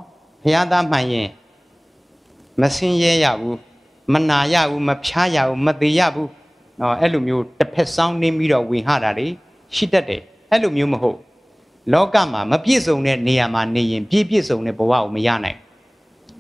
ဖျားသားမှန်ရင်မစင်းရဲရဘူးမနာရဘူးမဖြားရဘူးမသေးရဘူးနော်အဲ့လိုမျိုးတစ်ဖက်ဆောင်းနေပြီးတော့ဝင်ဟတာတွေရှိတတ်တယ်အဲ့လိုမျိုးမဟုတ်လောကမှာမပြည့်စုံတဲ့နေရာမှာနေရင်ပြည့်ပြည့်စုံတဲ့ဘဝကိုမရနိုင်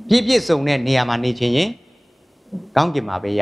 ပြည့်ပြည့်စုံတဲ့နေရာမှာနေခြင်းရင်ကောင်းကင်မှာပဲရ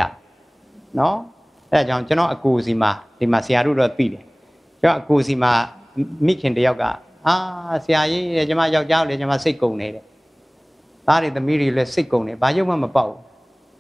နော်အဲဒါကြောင့်ကျွန်တော်အကူစီမှာဒီမှာဆရာတို့တော့သိတယ်ကျွန်တော်အကူစီမှာမိခင်တယောက်က အာဆရာကြီးတဲ့ကျွန်မယောက်ျားလေကျွန်မစိတ်ကုန်နေတယ်သားတွေသမီးတွေလည်းစိတ်ကုန်နေဘာရုပ်မှမပေါက်ဘူး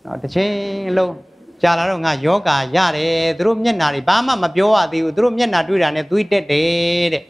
နော်တစ်ချိန်လုံးကြာလာတော့ငါယောဂါရတယ်သူတို့မျက်နာတွေဘာမှမပြောရသေးဘူးသူတို့မျက်နာတွေ့တာနဲ့သွေးတက်တယ်တဲ့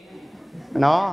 နော်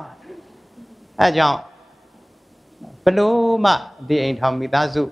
အဲကြောင့်ဘလို့မှဒီအိမ်ထောင်မိသားစု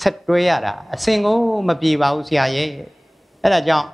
ဆက်တွဲရတာအစင်ကိုမပြေပါဘူးဆရာရဲ့အဲ့ဒါကြောင့်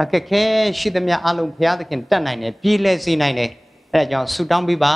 အခက်ခဲရှိသမျှအလုံးဘုရားသခင်တတ်နိုင်တယ်ပြည်လဲစေနိုင်တယ် အဲ့ဒါကြောင့်ဆူတောင်းပေးပါ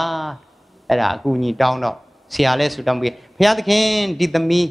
အဲ့ဒါအကူညီတောင်းတော့ဆရာလည်းဆူတောင်းပေးဘုရားသခင်ဒီသမီး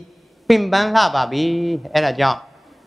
ပင်ပန်းလှပါပြီအဲ့ဒါကြောင့်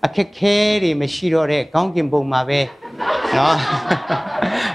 အခက်ခဲတွေမရှိတော့တဲ့ကောင်းကင်ဘုံမှာပဲနော်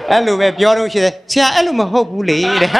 အဲ့လိုပဲပြောတော့ရှိတယ်ဆရာအဲ့လိုမဟုတ်ဘူးလေတဲ့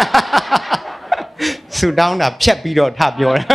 ဆူတောင်းတာဖြတ်ပြီးတော့ထပြောတယ်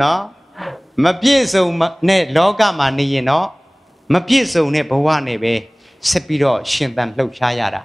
နော်မပြည့်စုံနဲ့လောကမှာနေရင်တော့မပြည့်စုံတဲ့ဘဝနဲ့ပဲဆက်ပြီးတော့ရှင်သန်လှုပ်ရှားရတာ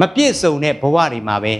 မပြည့်စုံတဲ့ဘဝတွေမှာပဲ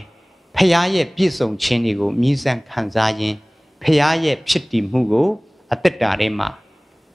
ဖះရဲ့ပြည့်စုံခြင်းတွေကိုမြည်စံခံစားရင်ဖះရဲ့ဖြစ်တည်မှုကိုအသက်တာထဲမှာ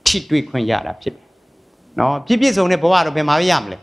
ထိတွေ့ခွင့်ရတာဖြစ်တယ်။နော်ပြည့်ပြည့်စုံတဲ့ဘဝတော့ဘယ်မှာပဲရမလဲ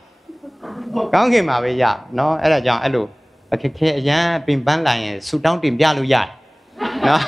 ။ကောင်းကင်မှာပဲရနော်အဲ့ဒါကြောင့်အဲ့လိုအခက်ခဲအရန်ပင်ပန်းလာရင်ဆူတောင်းတင်ပြလို့ရတယ်။နော်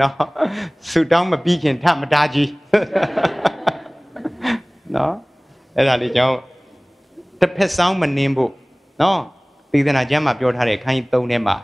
နော်ဆူတောင်းမပြီးခင်ထမတားကြီးနော်အဲ့ဒါလေးကြောင့်တ စ်ဖက်ဆောင်မနှင်းဖို့နော်သေဒနာကျမ်းမှာပြောထားတဲ့ခိုင်း၃ထဲမှာ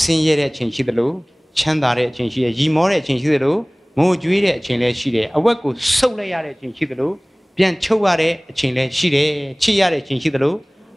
ဆင်းရဲတဲ့အချိန်ရှိသလိုချမ်းသာတဲ့အချိန်ရှိတယ်ရီမောတဲ့အချိန်ရှိသလိုငိုကြွေးတဲ့အချိန်လည်းရှိတယ်အဝက်ကိုဆုပ်လိုက်ရတဲ့အချိန်ရှိသလိုပြန်ချုပ်ရတဲ့အချိန်လည်းရှိတယ်ချစ်ရတဲ့အချိန်ရှိသလို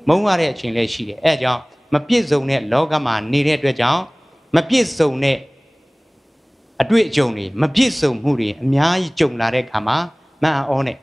မုန်းရတဲ့အချိန်လည်းရှိတယ်အဲဒါကြောင့်မပြည့်စုံတဲ့လောကမှာနေတဲ့အတွက်ကြောင့်မပြည့်စုံတဲ့အတွေ့အကြုံတွေမပြည့်စုံမှုတွေအများကြီးကြုံလာတဲ့အခါမှာမန်အောနဲ့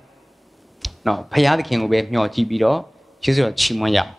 နော်ဖရာသခင်ကိုပဲမျှော်ကြည့်ပြီးတော့ ယေရှုတော်ချီးမွမ်းရအောင်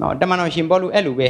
နော်တမန်တော်ရှင်ပေါလုအဲ့လိုပဲ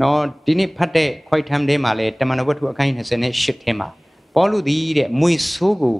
နော်ဒီနေ့ဖတ်တဲ့ quiet time ထဲမှာလဲတမန်တော်ဝတ္ထုအကိုင်း28ထဲမှာပေါလုသည်တဲ့မွေဆိုးကို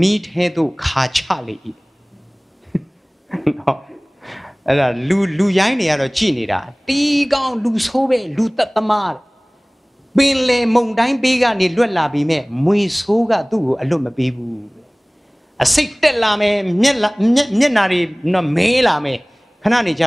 မိထဲသို့ခါချလေ၏နော်အဲ့ဒါလူလူရိုင်းတွေကတော့ကြည်နေတာတီးကောင်းလူဆိုးပဲလူသက်သမားပင်လေမုံတိုင်းပေးကနေလွတ်လာပြီးမဲ့မွေဆိုးကသူ့ကိုအလွတ်မပေးဘူးအစိတ်တက်လာမယ်မျက်မျက်နာတွေနော်မဲလာမယ် ခဏနေကြ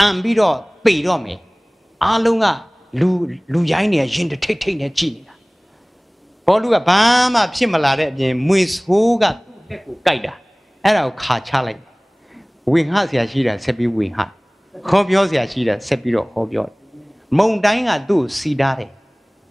အံပြီးတော့ပေတော့မယ်အားလုံးကလူလူရိုင်းနေရင်တထိတ်ထိတ်နဲ့ကြည်နေတာဘောလူကဘာမှဖြစ်မလာတဲ့အပြင်မွေဆိုးကသူ့လက်ကိုကြိုက်တာအဲ့ဒါကိုခါချလိုက်ဝင်ဟဆရာရှိတာဆက်ပြီးဝင်ဟခေါ်ပြောဆရာရှိတာဆက်ပြီးတော့ခေါ်ပြောမုံတိုင်းကသူ့ကိုစီးတားတယ်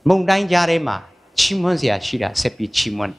မုံတိုင်းကြားထဲမှာချီးမွမ်းဆရာရှိတာဆက်ပြီးချီးမွမ်း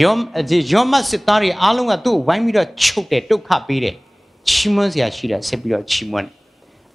ယောဒီယောမစစ်သားတွေအားလုံးကသူ့ကိုဝိုင်းပြီးတော့ချုပ်တယ်ဒုက္ခပေးတယ် ချီးမွမ်းဆရာရှိတာဆက်ပြီးတော့ချီးမွမ်း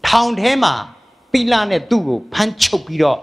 ထောင်ထဲမှာပိလာနဲ့သူ့ကိုဖမ်းချုပ်ပြီးတော့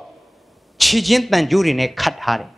ခြေချင်းတန်ကြိုးတွေနဲ့ခတ်ထားတယ်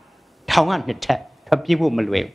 ထောင်ကနှစ်ထပ်ထွက်ပြေးဖို့မလွယ်ဘူး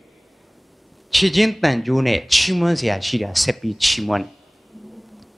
ခြေချင်းတန်ကြိုးနဲ့ချီးမွမ်းစရာရှိတာဆက်ပြီးချီးမွမ်းတယ်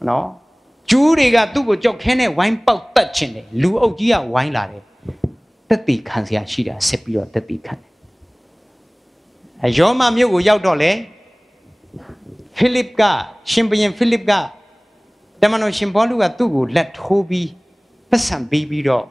နော်ကျူးတွေကသူ့ကိုကြောက်ခဲနဲ့ဝိုင်းပေါက်တက်ခြင်းတယ်လူအုပ်ကြီးကဝိုင်းလာတယ်တက်တီခံစရာရှိတာဆက်ပြီးတော့တက်တီခံတယ်အယောမမြို့ကိုရောက်တော့လေ ဖိလိပကရှင်ဘုရင်ဖိလိပကတမန်တော်ရှင်ဘောလူကသူ့ကိုလက်ထိုးပြီးပတ်စံပေးပြီးတော့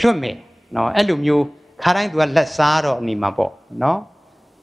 လွတ်မယ်နော်အဲ့လိုမျိုးခါတိုင်းသူကလက်စားတော့အနေမှာပေါ့နော်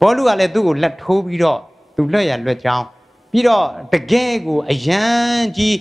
ဘောလူကလည်းသူ့ကိုလက်ထိုးပြီးတော့သူလွတ်ရလွတ်ကြောင်းပြီးတော့တကယ်ကိုအယံကြီး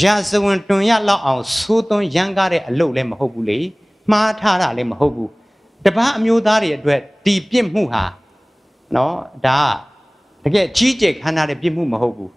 ရာဇဝင်တွန်ရလောက်အောင်သိုးသွင်းရမ်းကားတဲ့အလုပ်လည်းမဟုတ်ဘူးလေမှားထားတာလည်းမဟုတ်ဘူးတပန်းအမျိုးသားတွေအတွက်ဒီပြစ်မှုဟာနော်ဒါ တကယ်ကြီးကျယ်ခမ်းနားတဲ့ပြစ်မှုမဟုတ်ဘူး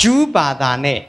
ဂျူးဘာသာနဲ့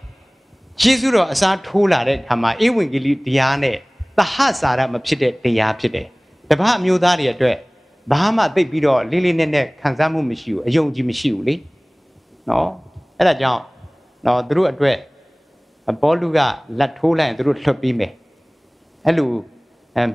ယေရှုတော်အစားထိုးလာတဲ့အခါမှာဧဝံဂေလိတရားနဲ့သဟစာရမဖြစ်တဲ့တရားဖြစ်တယ်တပန်းအမျိုးသားတွေအတွက်ဘာမှသိပ်ပြီးတော့လေးလေးနက်နက်ခံစားမှုမရှိဘူးအယုံကြည်မရှိဘူးလေနော်အဲ့ဒါကြောင့်နော်သူတို့အတွက်ဘောလူကလက်ထိုးလိုက်ရင်သူတို့လွတ်ပြီးမယ်အဲ့လို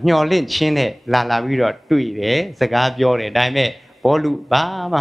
မျော်လင့်ချင်းနဲ့လာလာပြီးတော့တွေ့တယ်စကားပြောတယ်ဒါပေမဲ့ဘောလူဘာမှ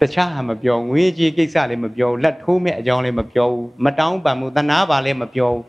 တခြားဟာမပြောငွေကြီးကိစ္စလည်းမပြောလက်ထိုးမဲ့အကြောင်းလည်းမပြောဘူးမတောင်းပန်မှုတနာပါလည်းမပြောဘူး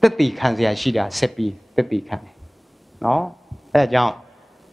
တက်တီခံစရာရှိတာဆက်ပြီးတက်တီခံတယ်နော်အဲဒါကြောင့်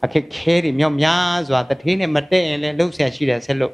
အခက်ခဲတွေမြောက်များစွာတထေးနဲ့မတည့်ရင်လည်းလှုပ်ရှားရှိတယ်ဆက်လို့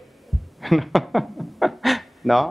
နော်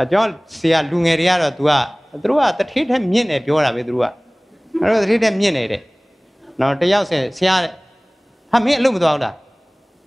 အကြောင်းဆရာလူငယ်တွေကတော့ तू ကသူတို့ကတထေးထက်မြင့်တယ်ပြောတာပဲသူတို့ကအဲ့တော့တထေးထက်မြင့်နေတယ်နော်တယောက်ဆရာဆရာဟာမင်းအလုပ်မသွားဘူးလား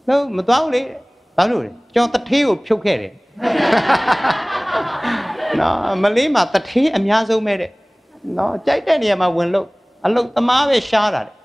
လို့မသွားဘူးလေဘာလို့လဲကျွန်တော်တထေးကိုဖြုတ်ခဲ့တယ်နော်မလေးမှာတထေးအများဆုံးပဲတဲ့နော်ကြိုက်တဲ့နေရာမှာဝင်လို့အလုတ်သမားပဲရှားတာတဲ့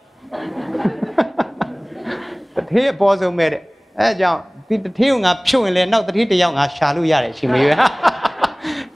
တထေးအပေါ်ဆုံးပဲတဲ့အဲကြောင့်ဒီတထေးကိုငါဖြုတ်ရင်လည်းနောက်တထေးတစ်ယောက်ငါရှာလို့ရတယ်ရှင်မေပဲ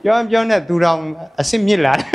ပြောပြောနဲ့သူတော်အစ်စ်မြစ်လာတယ်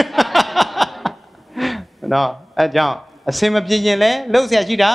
နော်အဲကြောင့်အစင်မပြင်းရင်လည်းလှုပ်ရှားရှိတာ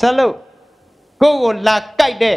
ဆက်လို့ ကိုယ့်ကိုလာကြိုက်တဲ့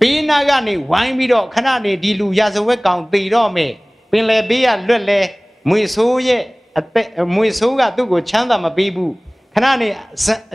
ဘေးနာကနေဝိုင်းပြီးတော့ခဏနေဒီလူရာဇဝက်ကောင်တည်တော့မယ်ပင်လေဘေးကလွတ်လဲမွေဆိုးရဲ့အသက်မွေဆိုးကသူ့ကိုချမ်းသာမပေးဘူးခဏနေ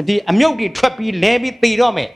ဒီအမြုပ်တွေထွက်ပြီးလဲပြီးတည်တော့မယ်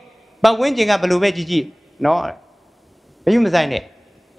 ပတ်ဝန်းကျင်ကဘယ်လိုပဲကြည့်ကြည့်နော်ဘယ်ယူမဆိုင်နဲ့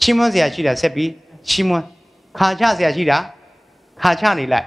ချီးမွမ်းစရာရှိတာဆက်ပြီးချီးမွမ်းခါချစရာရှိတာခါချနေလိုက်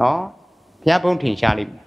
နော်ဘုရားဘုန်းထင်ရှားလိမ့်မယ်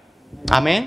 အာမင်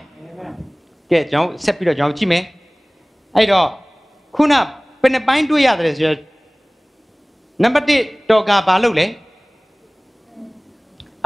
ကဲကျွန်တော်ဆက်ပြီးတော့ကျွန်တော်ကြည့်မယ် အဲ့တော့ခုနဘယ်နှပိုင်းတွေ့ရတယ်ဆိုတော့နံပါတ်1တော်ကဘာလုပ်လဲ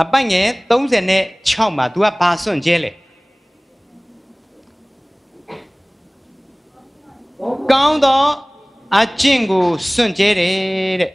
အပိုက်ငယ်36မှာ तू ကဘာစွန့်ကျဲလဲကောင်းသောအကျင့်ကိုစွန့်ကျဲတယ်တဲ့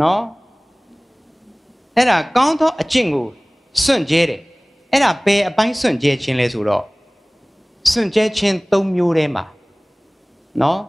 နော်အဲ့ဒါကောင်းသောအကျင့်ကိုစွန့်ကျဲတယ်အဲ့ဒါဘယ်အပိုင်းစွန့်ကျဲခြင်းလဲဆိုတော့ စွန့်ကြဲခြင်း၃မျိုးထဲမှာနော်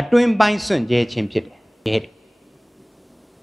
အတွင်းပိုင်းစွန့်ကြဲခြင်းဖြစ်တယ်တဲ့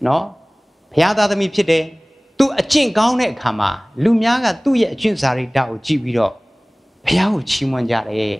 နော်ဘုရားသားသမီးဖြစ်တယ်သူအကျင့်ကောင်းတဲ့အခါမှာလူများကသူ့ရဲ့အကျင့်စာရိတ္တကိုကြည့်ပြီးတော့ဘုရားကိုချီးမွမ်းကြတယ်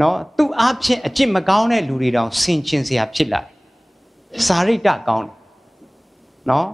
နော်သူ့အားဖြင့်အကျင့်မကောင်းတဲ့လူတွေတောင်ဆင်ခြင်စရာဖြစ်လာတယ်စာရိတ္တကောင်းတယ်နော်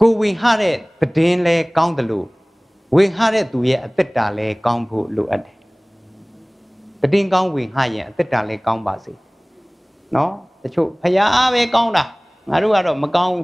ကိုဝင်ဟတဲ့တည်င်းလဲကောင်းတယ်လို့ ဝင်ဟတဲ့သူရဲ့အသက်တာလဲကောင်းဖို့လိုအပ်တယ်တည်င်းကောင်းဝင်ဟရင်အသက်တာလဲကောင်းပါစေနော်တချို့ဖျားပဲကောင်းတာငါတို့ကတော့မကောင်း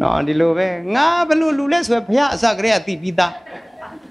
နော်ဒီလိုပဲငါဘလို့လူလဲဆိုရင်ဖျားအစကလေးကတိပြီးသား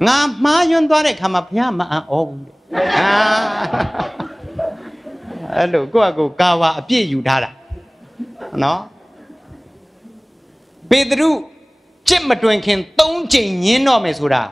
ငါမှားယွန်းသွားတဲ့ခါမှာဖျားမအံ့ဩဘူးတဲ့အာအဲ့လိုကိုယ့်အကိုကာဝါအပြည့်ယူထားတာနော်ပေတရု ကြစ်မတွင်ခင်၃ချိန်ညင်းတော့မယ်ဆိုတာ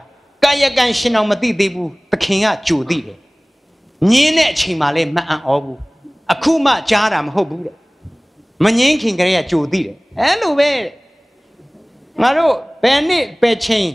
ကာယကံရှင်အောင်မသိသေးဘူးသခင်ကကြိုသိတယ်ညင်းတဲ့အချိန်မှလည်းမအံ့ဩဘူးအခုမှကြားတာမဟုတ်ဘူးတဲ့မငင်းခင်ကလေးကကြိုသိတယ်အဲ့လိုပဲငါတို့ဘယ်နှစ်ဘယ်ချိန်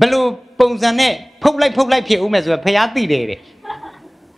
ဘလို့ပုံစံနဲ့ဖုတ်လိုက်ဖုတ်လိုက်ဖြစ်ဦးမယ်ဆိုတော့ဖះသိတယ်တဲ့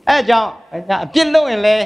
အဲ့ကြောင့်အပြစ်လုပ်ရင်လဲ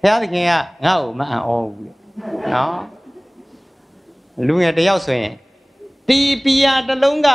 ဘုရားသခင်ကငါ့ကိုမအံ့ဩဘူးတဲ့နော်လူငယ်တယောက်ဆိုရင် တီပီယာတစ်လုံးက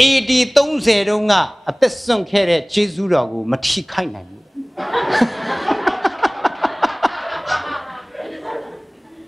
AD 30တုန်းကအသက်စွန့်ခဲ့တဲ့ဂျေဇုတော်ကိုမထိခိုက်နိုင်ဘူး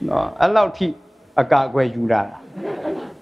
နော်အဲ့လောက်ထိအကာအကွယ်ယူလာတာ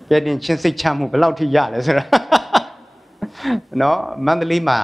ကဲတင်ချင်းစိတ်ချမှုဘယ်လောက်ထိရလဲဆိုတာနော်မန္တလေးမှာ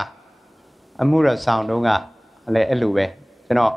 အမှုရဆောင်တုန်းကလည်းအဲ့လိုပဲကျွန်တော်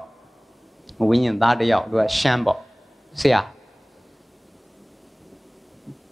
ဝိညာဉ်သားတယောက်သူကရှမ်းပေါ့ဆရာ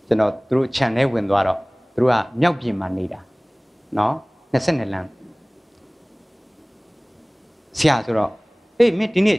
ကျွန်တော်သူတို့ခြံထဲဝင်သွားတော့သူတို့ကမြောက်ပြင်မှာနေတာနော်22လမ်းဆရာဆိုတော့အေးမင်းဒီနေ့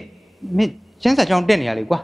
မင်းကျန်းစာကြောင်းတက်နေရလေကွာ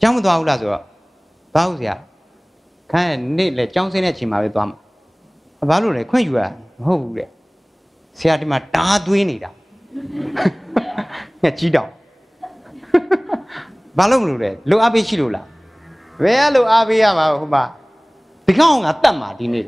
ကျောင်းမသွားဘူးလားဆိုတော့ဘာဟုတ်ဆရာခန်းနေ့လေကျောင်းဆင်းတဲ့အချိန်မှာပဲသွားမှာဘာလို့လဲခွင့်ယူရမဟုတ်ဘူးတဲ့ဆရာဒီမှာတားသွင်းနေတာညကြီးတောင်ဘာလို့မလို့လဲလိုအပ်ပေးရှိလို့လား ဘယ်လိုအားပေးရမှာဟိုမှာဒီကောင်ကတတ်မှာဒီနေ့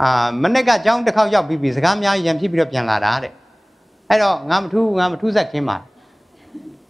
အာမနေ့ကကြောင်းတစ်ခေါက်ရောက်ပြီးပြီစကားများရံဖြစ်ပြီးတော့ပြန်လာတာတဲ့အဲ့တော့ငါမထူးငါမထူးဆက်ခင်းပါ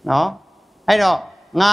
နော်အဲ့တော့ငါ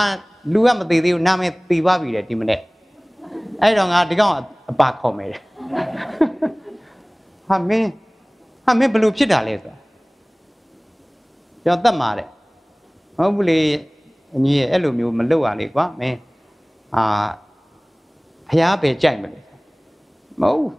လူကမသေးသေးဘူးနာမည်သိသွားပြီတဲ့ဒီမနေ့အဲ့တော့ငါဒီကောင်အပါခေါ်မယ်တဲ့ဟာမင်းဟာမင်းဘလို့ဖြစ်တာလဲဆိုတာကျွန်တော်တတ်မှာတဲ့ဟုတ်ဘူးလေ အညီရဲ့အဲ့လိုမျိုးမလုပ်ရလေကွာမင်းအာဖះပဲကြိုက်မလဲမဟုတ်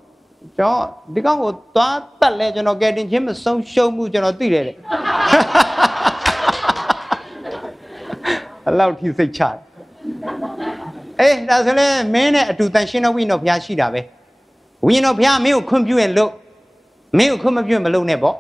ကျွန်တော်ဒီကောင်ကိုသွားတက်လဲကျွန်တော်ကဲတင်ချင်းမဆုံးရှုံးမှုကျွန်တော်သိတယ်တဲ့အလောက်ထိစိတ်ချတယ်အေးဒါဆိုလဲမင်းနဲ့အတူတန်ရှင်းတော်ဝိနော်ဘုရားရှိတာပဲဝိနော်ဘုရားမင်းကိုခွင့်ပြုရင်လို့မင်းကိုခွင့်မပြုရင်မလုပ်နဲ့ပေါ့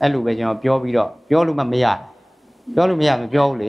အဲ့လိုပဲကျွန်တော်ပြောပြီးတော့ပြောလို့မှမရ ပြောလို့မရမပြောဘူးလေ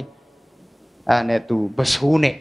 အဲ့နဲ့ तू ပစိုးနဲ့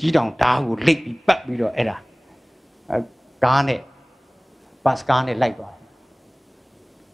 ကြီးတောင်ဓားကိုလိတ်ပြီးပတ်ပြီးတော့အဲ့ဒါကားနဲ့ဘတ်ကားနဲ့လိုက်သွားတယ်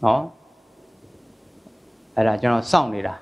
နော်အဲ့ဒါကျွန်တော်စောင့်နေတာ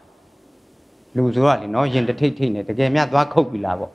လူဆိုရလေနော်ရင်တထိတ်ထိတ်နဲ့တကယ်မြတ်သွားခုတ်ပြီလားပေါ့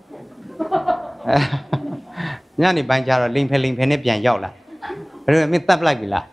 ညနေပိုင်းကျတော့လိန်ဖဲလိန်ဖဲနဲ့ပြန်ရောက်လာဘယ်လိုမင်းတပ်လိုက်ပြီလား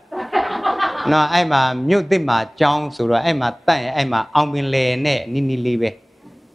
နော်အဲ့မှာမြို့သစ်မှာကြောင်းဆိုတော့အဲ့မှာတန့်ရင်အဲ့မှာအောင်ပင်လေနဲ့နီနီလေးပဲ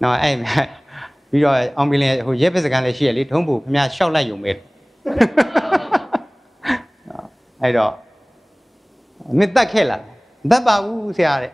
နော်အဲ့မှာပြီးတော့အောင်ပင်လေဟိုရဲပစကန်လည်းရှိရလေထုံးဖို့ခမရှောက်လိုက်ယုံပဲအဲ့တော့မင်းတက်ခဲ့လားတတ်ပါဘူးဆရာတဲ့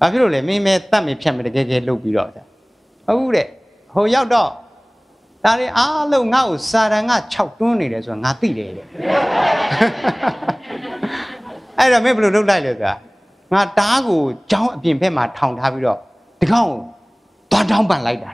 ဘာဖြစ်လို့လဲမင်းမဲတတ်မယ်ဖြတ်မယ်တကယ်ကဲလုပ်ပြီးတော့ဆရာဟုတ်တဲ့ဟိုရောက်တော့ဒါတွေအားလုံးငါ့ကိုစာရန်က6တွန်းနေတယ်ဆိုတော့ငါသိတယ်တဲ့ အဲ့တော့မင်းဘယ်လိုလုပ်လိုက်လဲဆိုတာငါတားကိုကြောင်းအပြင်ဘက်မှာထောင်ထားပြီးတော့ဒီကောင်ကိုသွားတောင်းပန်လိုက်တာ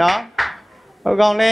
နော်ဟိုကောင်လဲ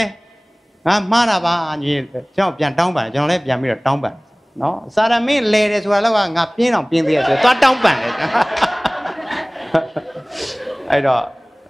ငါမှားတာပါညီကျွန်တော်ပြန်တောင်းပန်ကျွန်တော်လည်းပြန်ပြီးတော့တောင်းပန်နော်စာရမင်းလဲတယ်ဆိုတာတော့ငါပြင်းအောင်ပြင်းသေးရဆိုသွားတောင်းပန်တယ်အဲ့တော့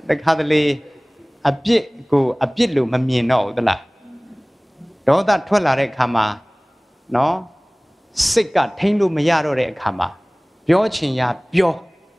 တခါတလေအပြစ်ကိုအပြစ်လို့မမြင်တော့ဘူးသလားဒေါသထွက်လာတဲ့အခါမှာ နော်စိတ်ကထိန်းလို့မရတော့တဲ့အခါမှာပြောချင်ရပြော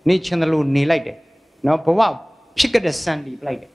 နေချင်တယ်လို့နေလိုက်တယ်နော်ဘဝဖြစ်ကြတဲ့စံတီပလိုက်တယ်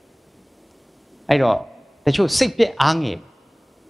အဲ့တော့တချို့စိတ်ပြက်အားငယ်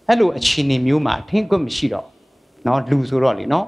အဲ့လိုအခြေအနေမျိုးမှာထင်ခွင့်မရှိတော့နော်လူဆိုတော့လေနော်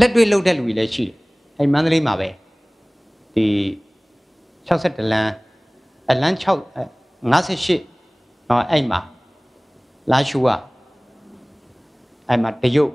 လက်တွေ့လှုပ်တဲ့လူတွေလည်းရှိတယ်အဲ့မန္တလေးမှာပဲဒီ62လမ်းအလမ်း6 58နော်အဲ့မှာလာရှူက အဲ့မှာတရုတ်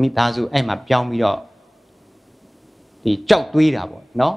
မိသားစုအဲ့မှာပြောင်းပြီးတော့ဒီကြောက်တွေးတာပေါ့နော်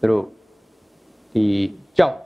သူတို့ဒီကြောက်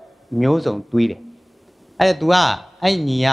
မျိုးစုံတွေးတယ်အဲ့ဒါ तू ကအဲ့ညီက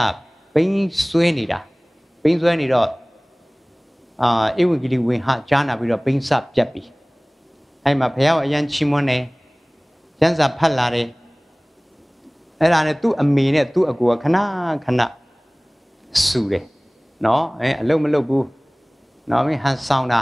ဘိန်းဆွဲနေတာဘိန်းဆွဲနေတော့အာဧဝံဂေလိဝင်ဟာကြားနာပြီးတော့ဘိန်းစပြတ်ပြီအဲ့မှာဘုရားကအရန်ချီးမွမ်းတယ်ကျမ်းစာဖတ်လာတယ်အဲ့ဒါနဲ့သူ့အမေနဲ့သူ့အကူကခဏခဏဆူတယ် နော်အဲအလုံးမလုံးဘူးနော်မင်းဟန်ဆောင်တာ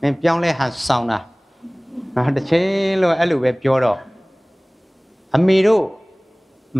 မင်းပြောင်းလဲဟန်ဆောင်တာနော်တစ်ချိန်လို့အဲ့လိုပဲပြောတော့အမေတို့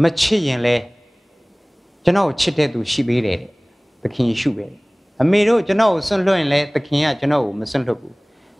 မချစ်ရင်လဲကျွန်တော်ကိုချစ်တဲ့သူရှိသေးတယ်သခင်ယေရှုပဲအမေတို့ကျွန်တော်ကိုဆွန့်လွတ်ရင်လဲသခင်ကကျွန်တော်ကိုမဆွန့်လွတ်ဘူး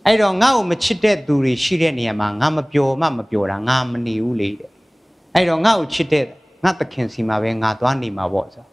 အဲ့တော့ငါ့ကိုမချစ်တဲ့သူတွေရှိတဲ့နေရာမှာငါမပျော်မှမပျော်တာငါမနေဘူးလေတဲ့အဲ့တော့ငါ့ကိုချစ်တဲ့ငါသခင်စီမှာပဲငါသွားနေမှာပေါ့ဆို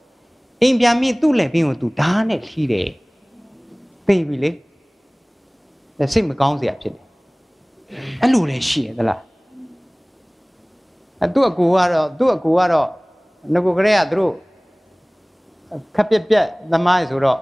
အိမ်ပြန်မိသူ့လည်းပြီးကိုသူဓာတ်နဲ့လှီးတယ်သိပြီလေလက်စိတ်မကောင်းစရာဖြစ်တယ်အဲ့လိုလည်းရှိရသလားအဲ့သူ့အကူကတော့သူ့အကူကတော့ငကိုကလေးကသူတို့ခက်ပြက်ပြက်သမားဆိုတော့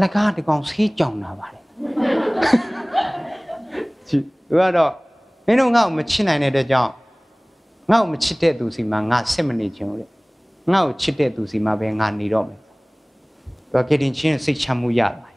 လက်ကားဒီကောင်ဆေးကြောင်တာပါလေကြည့်သူကတော့မင်းတို့ငါ့ကိုမချစ်နိုင်တဲ့အတွက်ကြောင့်ငါ့ကိုမချစ်တဲ့သူစီမှာငါစစ်မနေချင်ဘူးလေငါ့ကိုချစ်တဲ့သူစီမှာပဲငါနေတော့မယ် သူကကေတင်ချင်းစိတ်ချမ်းမှုရလာ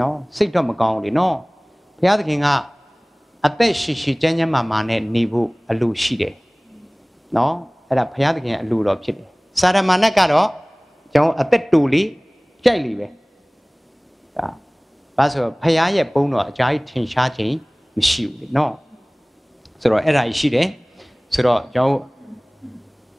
နော်စိတ်တော့မကောင်းဘူးလေနော်ဘုရားသခင်ကအသက်ရှိရှိကျမ်းကျမ်းမာမာနဲ့နေဖို့အလိုရှိတယ်နော်အဲ့ဒါဘုရားသခင်အလိုတော်ဖြစ်တယ်စာရမဏတ်ကတော့ကျွန်တော်အသက်တူလေးကြိုက်လီပဲဒါဘာဆိုဘုရားရဲ့ပုံတော်အကြာကြီးထင်ရှားခြင်းမရှိဘူးလေနော်ဆိုတော့အဲ့ဒါကြီးရှိတယ်ဆိုတော့ကျွန်တော်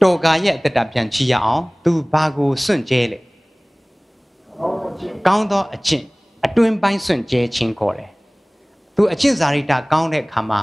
တော်ကာရဲ့အသက်တာပြန်ကြည့်ရအောင်သူဘာကိုစွန့်ကြဲလဲ ကောင်းသောအကျင့်အတွင်းပိုင်းစွန့်ကြဲခြင်းခေါ်တယ်သူအကျင့်စာရိတ္တကောင်းတဲ့အခါမှာ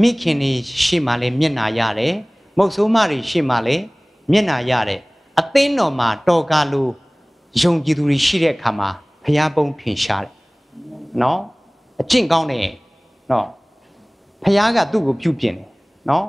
မိခင်တွေရှေ့မှာလည်းမျက်နာရတယ်မုတ်ဆိုးမတွေရှေ့မှာလည်းမျက်နာရတယ်အသင်းတော်မှာတော်ကားလို့ယုံကြည်သူတွေရှိတဲ့အခါမှာဘုရားပုံထင်ရှားတယ်နော်အကျင့်ကောင်းတယ်နော်ဘုရားကသူ့ကိုပြုပြင်တယ်နော်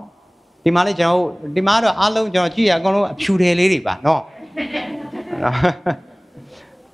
ဒီမှာလေကျွန်တော်ဒီမှာတော့အားလုံးကျွန်တော်ကြည့်ရအကုန်လုံးအဖြူတယ်လေးတွေပါနော်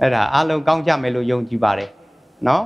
အဲ့ဒါအားလုံးကောင်းကြမယ်လို့ယုံကြည်ပါတယ်နော်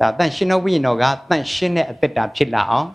ဒါတန်ရှင်တော်ဝိညာဉ်တော်ကတန်ရှင်းတဲ့အသက်တာဖြစ်လာအောင်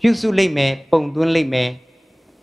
ပြုစုလိုက်မယ်ပုံသွင်းလိုက်မယ်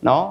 နော်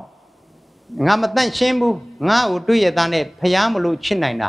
ငါမတန့်ရှင်းဘူးငါ့ကိုတွေ့ရတဲ့နဲ့ဖျားမလို့ချစ်နိုင်တာ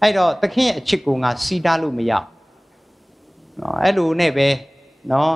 အဲ့တော့သခင်ရဲ့အချစ်ကိုငါစီးတားလို့မရနော်အဲ့လိုနဲ့ပဲနော်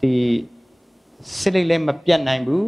ဒီစိတ်လေးလည်းမပြတ်နိုင်ဘူး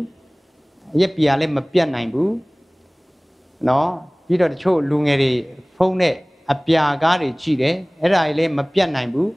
ရက်ပြာလည်းမပြတ်နိုင်ဘူးနော်ပြီးတော့တချို့လူငယ်တွေ ဖုန်းနဲ့အပြာကားတွေကြည့်တယ်အဲ့ဒါကြီးလည်းမပြတ်နိုင်ဘူး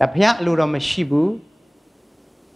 ဒါဖះအလိုတော့မရှိဘူး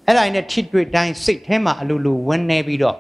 အဲ့ဒါနဲ့ထိတွေ့တိုင်းစိတ်ထဲမှာအလိုလိုဝန်းနေပြီးတော့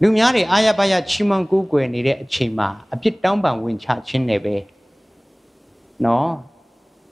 လူများတွေအာရပါရချီးမွမ်းကိုးကွယ်နေတဲ့အချိန်မှာအပြစ်တောင်းပန်ဝင်ချခြင်းနဲ့ပဲနော်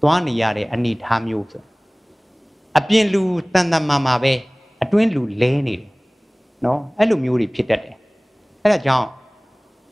သွားနေရတဲ့အနေအထားမျိုးဆိုအပြင်လူတန်တမာမာပဲအတွင်းလူလဲနေတယ်နော်အဲ့လိုမျိုးတွေဖြစ်တတ်တယ်အဲ့ဒါကြောင့်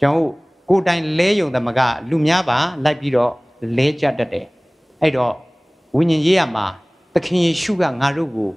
ကျွန်တော် ကိုယ်တိုင်လဲယုံတမကလူများပါလိုက်ပြီးတော့လဲကြတတ်တယ်အဲ့တော့ဝိညာဉ်ရေးရမှာသခင်ယေရှုကငါတို့ကို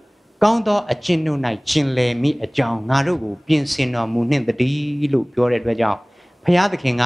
ကောင်းသောအကျင့်တို့၌ကျင်လည်မိအကြောင်းငါတို့ကိုပြင်ဆင်တော်မူနှင့်တည်းလို့ပြောတဲ့အတွက်ကြောင့်ဖရာသခင်က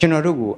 ကျွန်တော်တို့ကို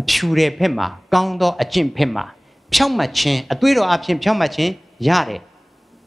အဖြူတဲ့ဖက်မှာကောင်းသောအကျင့်ဖက်မှာဖြောင့်မတ်ခြင်းအသွေးတော်အဖြစ်ဖြောင့်မတ်ခြင်းရတယ်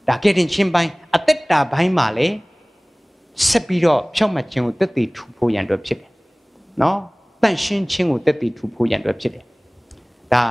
ဒါကဲတင်ချင်းပိုင်းအသက်တာပိုင်းမှာလည်းဆက်ပြီးတော့ဖြောင့်မတ်ခြင်းကိုတက်တည်ထူဖို့ရန်အတွက်ဖြစ်တယ်နော်တ န့်ရှင်းခြင်းကိုတက်တည်ထူဖို့ရန်အတွက်ဖြစ်တယ်ဒါ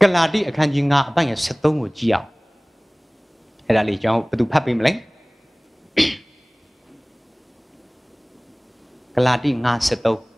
ဂလာတိအခန်းကြီး9အပိုင်း73ကိုကြည့်အောင်အဲ့ဒါလေးကျွန်တော်ဘယ်သူဖတ်ပေးမလဲဂလာတိ9:73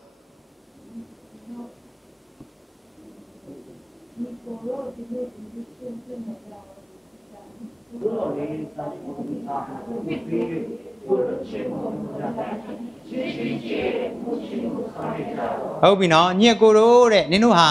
ဟုတ်ပြီနော်ညက်ကိုတို့တဲ့နင်တို့ဟာ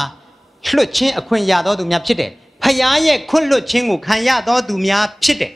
လွတ်ချင်းအခွင့်ရတော်သူများဖြစ်တယ်ဖယားရဲ့ခွင့်လွတ်ခြင်းကိုခံရတော်သူများဖြစ်တယ်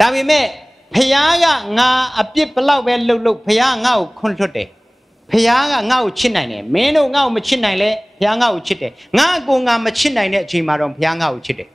ဒါပေမဲ့ဖယားကငါအပြစ်ဘလောက်ပဲလှုပ်လှုပ်ဖယားငါ့ကိုခွင့်လွတ်တယ်ဖယားကငါ့ကိုချစ်နိုင်တယ်မင်းတို့ငါ့ကိုမချစ်နိုင်လဲဖယားငါ့ကိုချစ်တယ်ငါအကိုငါမချစ်နိုင်တဲ့အချိန်မှာတော့ဖယားငါ့ကိုချစ်တယ်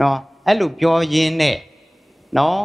နော်အဲ့လိုပြောရင်းနဲ့နော်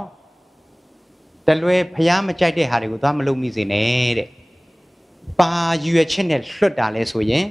တလွဲဖယားမကြိုက်တဲ့ဟာတွေကိုသွားမလုပ်မိစေနဲ့တဲ့ပါရွယ်ချက်နဲ့လွတ်တာလဲဆိုရင်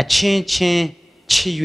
အချင်းချင်းချစ်၍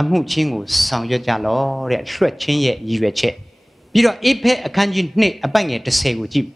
အမှုချင်းကိုဆောင်ရွက်ကြလောတဲ့ရွှက်ချင်းရဲ့ရည်ရွယ်ချက်ပြီးတော့အေဖက်အခန်းကြီး2အပိုက်ငယ်30ကိုကြည့်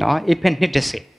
နော်အေဖက်2 30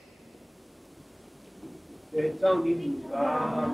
ကြောင့်ဒီဒီက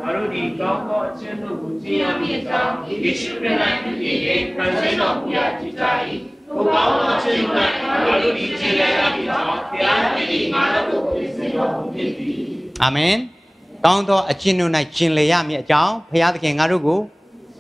ငါတို့ဒီကောင်းသောအခြင်းတို့ကိုကျင့်ရမည်အကြောင်းယေရှုခရစ်၌ပြုပြင်၍ဖန်ဆင်းတော်မူရာဖြစ် ကြ၏ဘုကောင်းသောအခြင်း၌ငါတို့ဒီကျင့်ရမည်အကြောင်းဘုရားသခင်ငါတို့ကိုပြင်ဆင်တော်မူဖြစ်သည်အာမင်ကောင်းသောအကျင့်တို့၌ကျင့်လေရမည်အကြောင်းဘုရားသခင်ငါတို့ကို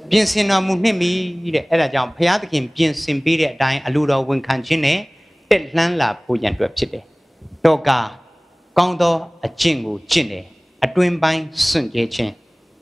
ပြင်ဆင်တော်မူနှင့်ပြီတဲ့အဲ့ဒါကြောင့်ဘုရားသခင်ပြင်ဆင်ပေးတဲ့အတိုင်းအလိုတော်ဝန်ခံခြင်းနဲ့တက်လှမ်းလာဖို့ရန်အတွက်ဖြစ်တယ်တော့ကကောင်းသောအကျင့်ကိုကျင့်တယ်အတွင်ပိုင်းစွန့်ကြဲခြင်း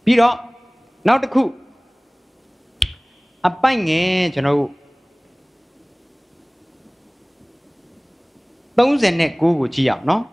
ပြီးတော့နောက်တစ်ခုအပိုက်ငယ်ကျွန်တော်တို့ 39ကိုကြည့်အောင်နော်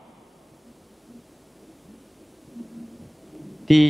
ဒီ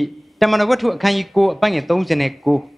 တမန်တော်ဝတ္ထုအခန်းကြီး9အပိုက်ငယ်39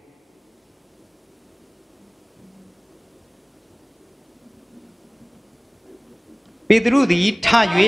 ပေတရုသည်ထ၍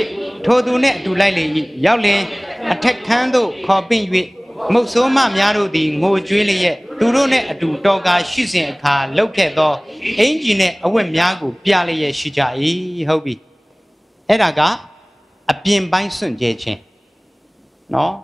ထိုသူနှင့်အတူလိုက်လေ၏ရောက်လင်အထက်ခန်းသို့ခေါ်ပင့်၍မုတ်ဆိုးမများတို့သည်ငိုကြွေးလျက်သူတို့နှင့်အတူတော်ကာရှိစဉ်အခါလှုပ်ခဲ့သောအင်ဂျီနှင့်အဝတ်များကိုပြလျက်ရှိကြ၏ဟုတ်ပြီ အဲ့ဒါကအပြင်ပိုင်းစွန့်ကြဲခြင်းနော်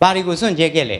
ဘာတွေကိုစွန့်ကြဲခဲ့လဲ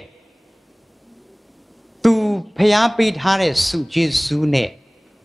သူဖျားပေးထားတဲ့စုကျေးဇူးနဲ့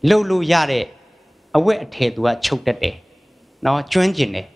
လှုပ်လို့ရတဲ့အဝတ်အထည်သူကချုပ်တတ်တယ်နော်ကျွမ်းကျင်တယ်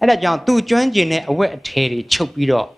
အဲ့ဒါကြောင့်သူကျွမ်းကျင်တဲ့အဝတ်အထည်တွေချုပ်ပြီးတော့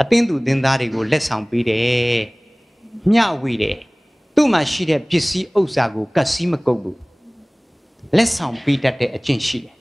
အသင်းသူသင်သားတွေကိုလက်ဆောင်ပေးတယ်မျှဝေတယ်သူ့မှာရှိတဲ့ပစ္စည်းဥစ္စာကိုကတ်စည်းမကုတ်ဘူးလက်ဆောင်ပေးတတ်တဲ့အကျင့်ရှိတယ်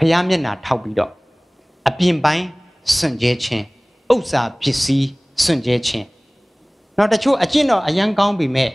ဖျားမျက်နာထောက်ပြီးတော့အပြင်ပိုင်းစွန့်ကြဲခြင်းဥစ္စာပစ္စည်းစွန့်ကြဲခြင်းနောက်တချို့အကျင့်တော့အရန်ကောင်းပြီမဲ့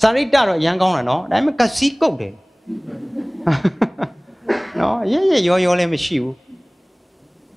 စာရိတ္တတော့အရန်ကောင်းတာနော်ဒါပေမဲ့ကတ်စည်းကုတ်တယ်နော်ရဲရဲရောရောလည်းမရှိဘူး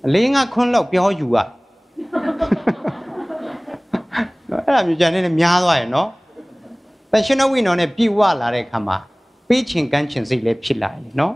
အလေးငါခွန်းလောက်ပြောယူอ่ะနော်အဲ့ဒါမျိုးကြံနေနေများသွားရယ်နော်ပရှင်နဝိနော်နဲ့ပြည့်ဝလာတဲ့ခါမှာပေးချင်ကမ်းချင်စိတ်လည်းဖြစ်လာတယ်နော်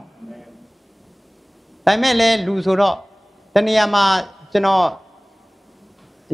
ဒါပေမဲ့လည်းလူဆိုတော့တနေရာမှာကျွန်တော်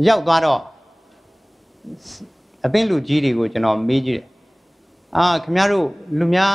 ရောက်သွားတော့အသင်းလူကြီးတွေကိုကျွန်တော်မေးကြည့်တယ်အာခင်ဗျားတို့လူများ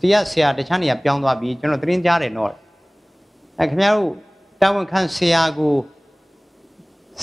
တရားဆရာတခြားနေရာပြောင်းသွားပြီကျွန်တော်သတင်းကြားတယ်တော့အဲခင်ဗျားတို့တာဝန်ခံဆရာကို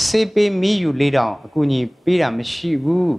စေးပေးမိယူလေးတောင်အကူကြီးပေးတာမရှိဘူး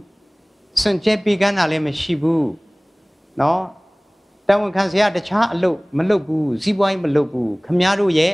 စွန့်ကြဲပေးကမ်းတာလည်းမရှိဘူးเนาะ တာဝန်ခံဆရာတခြားအလုပ်မလုပ်ဘူးစီးပွားရေးမလုပ်ဘူးခင်ဗျားတို့ရဲ့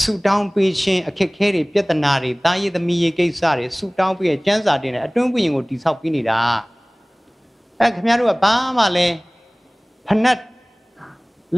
ဆူတောင်းပေးခြင်းအခက်ခဲတွေပြဿနာတွေတာရည်သမီးရေးကိစ္စတွေဆူတောင်းပေးရဲ့စံစာတင်တဲ့အတွင်းပွင့်ကိုတိဆောက်ပြီးနေတာအဲခင်ဗျားတို့ကဘာမှလည်းဖနက်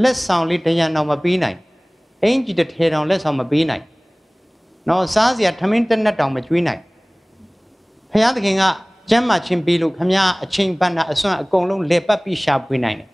လက်ဆောင်လေးတရံတော့မပေးနိုင်အင်ကြီးတစ်ထဲတောင်လက်ဆောင်မပေးနိုင်နော်စားစရာထမင်းတစ်နက်တောင်မကျွေးနိုင်ဖယားသခင်ကကျမ်းမာချင်းပေးလို့ခမရအချိန်ပန်းတာအစွမ်းအကုန်လုံးလေပတ်ပြီးရှာပွေနိုင်တယ်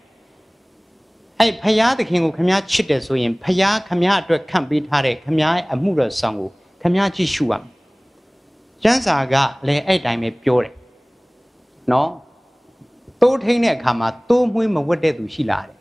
အဲ့ဖယားသခင်ကိုခမရချစ်တယ်ဆိုရင်ဖယားခမရအတွက်ခံပေးထားတဲ့ခမရရဲ့အမှုတော်ဆောင်ကိုခမရကြည့်ရှုရမယ်ကျမ်းစာကလည်းအဲ့တိုင်းပဲပြောတယ်နော်တိုးထိန်တဲ့အခါမှာတိုးမွေးမဝတ်တဲ့သူရှိလာတယ်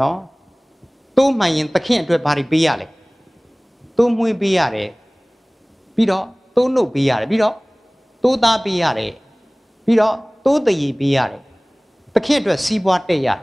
နော်တိုးမှန်ရင်သခင်အတွက်ဘာတွေပေးရလဲတိုးမွေးပေးရတယ်ပြီးတော့တိုးနှုတ်ပေးရတယ်ပြီးတော့တိုးသားပေးရတယ်ပြီးတော့တိုးတရီပေးရတယ်သခင်အတွက်စီးပွားတက်ရတယ်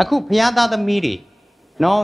အခုဘုရားသားသမီးတွေနော်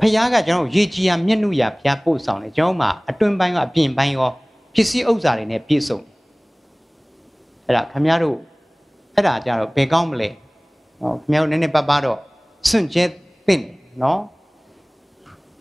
ဖခင်ကကျွန်တော်ရေကြီးရမျက်နှုရဘုရားပို့ဆောင်တယ်ကျွန်တော်မှအတွင်ပိုင်းကအပြင်ပိုင်းရောပစ္စည်းဥစ္စာတွေနဲ့ပြည့်စုံတယ်အဲ့ဒါခမရတို့အဲ့ဒါကြတော့ဘယ်ကောင်းမလဲဟောခင်ဗျားတို့နည်းနည်းပါးပါတော့စွန့်ကျဲသင့်နော်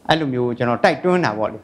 အဲ့လိုမျိုးကျွန်တော်တိုက်တွန်းတာပေါ့လေ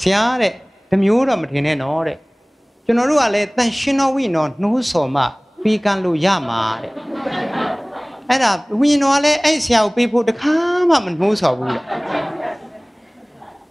ဆရာတဲ့တမျိုးတော့မထင်နဲ့နော်တဲ့ကျွန်တော်တို့ကလည်းတန်ရှင်တော်ဝိနော်နှိုးဆော်မှပြီးကန်လို့ရမှာတဲ့ အဲ့ဒါဝိနော်ကလည်းအဲ့ဆရာကိုပေးဖို့တခါမှမနှိုးဆော်ဘူးတဲ့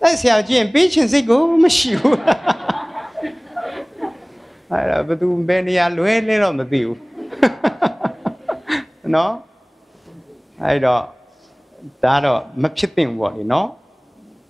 အဲ့ဆရာကြည့်ရင်ပေးချင်စိတ်ကိုမရှိဘူးအဲ့ဒါဘသူဘယ်နေရာလွဲလဲတော့မသိဘူးနော်အဲ့တော့ဒါတော့မဖြစ်သင့်ဘူးပေါ့လေနော်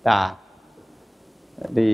ဒါဒီ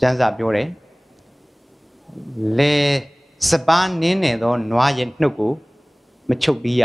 ကျမ်းစာပြောတယ်လေ စပားနင်းနေသောနွားရဲ့နှုတ်ကိုမချုပ်ပြီးရ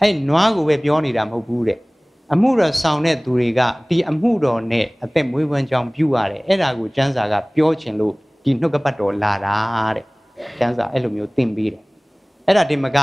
အဲ့နွားကိုပဲပြောနေတာမဟုတ်ဘူးတဲ့အမှုတော်ဆောင်တဲ့သူတွေကဒီအမှုတော်နဲ့အသက်မွေးဝမ်းကြောင်းပြုရတယ်အဲ့ဒါကိုကျမ်းစာကပြောချင်လို့ဒီနှုတ်ကပတ်တော်လာတာတဲ့ကျမ်းစာအဲ့လိုမျိုးသင်ပေးတယ်အဲ့ဒါဒီမက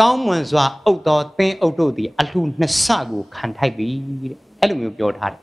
ကောင်းမွန်စွာအုပ်တော်သင်အုပ်တို့သည်အလှနှစ်ဆကိုခံထိုက်ပြီတဲ့အဲ့လိုမျိုးပြောထားတယ်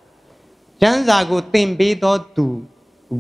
ကျမ်းစာကိုသင်ပေးသောသူ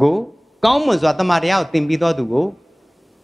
ကိုကောင်းမွန်စွာတမန်တရားကိုသင်ပေးသောသူကို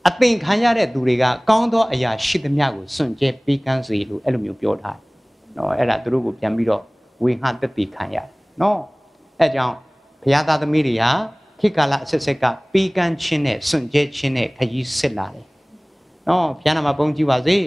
အသင်ခံရတဲ့သူတွေကကောင်းသောအရာရှိသမျှကိုစွန့်ကြဲပေးကမ်းစေလို့အဲ့လိုမျိုးပြောထားတယ်နော်အဲ့ဒါသူတို့ကိုပြန်ပြီးတော့ဝေငှတက်တည်ခံရတယ်နော်အဲ့ကြောင့်ဘုရားသားသမီးတွေဟာခေတ်ကာလအဆက်ဆက်ကပေးကမ်းခြင်းနဲ့စွန့်ကြဲခြင်းနဲ့ခရီးစစ်လာတယ်နော်ဘုရားနာမှာပုံကြည့်ပါစေ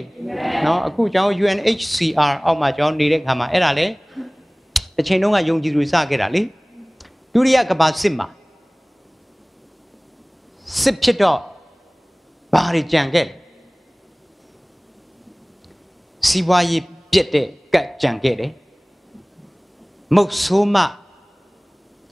နော်အခုကျွန်တော် UNHCR အောက်မှာကျွန်တော်နေတဲ့ခါမှာအဲ့ဒါလေတစ်ချိန်လုံးကယုံကြည်သူစခဲ့တာလေဒုတိယကမ္ဘာစစ်မှာစစ်ဖြစ်တော့ ဘာတွေကြံခဲ့လဲစီးပွားရေးပြက်တဲ့ကတ်ကြံခဲ့တယ်မုတ်ဆိုးမ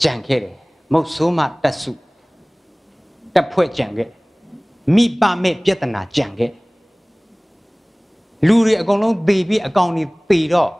ကြံခဲ့တယ်မုတ်ဆိုးမတက်စုတက်ဖွဲ့ကြံခဲ့မိပမဲ့ပြဿနာကြံခဲ့လူတွေအကုန်လုံးသေပြီးအကောင်တွေသေတော့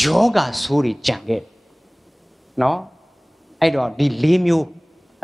ယောဂဆိုးတွေကြံခဲ့နော်အဲ့တော့ဒီ၄မျိုး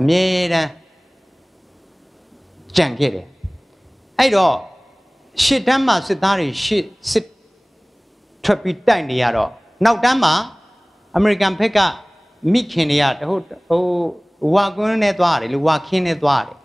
အမြဲတမ်း ကြံခဲ့တယ်အဲ့တော့ရှစ်တန်းမှာစစ်သားတွေရှစ်စစ်ထွက်ပြီးတိုက်နေရတော့နောက်တန်းမှာအမေရိကန်ဘက်ကမိခင်တွေကတဟုတ်ဟိုဝါကွန်းနဲ့သွားတယ်လူဝါခင်းနဲ့သွားတယ်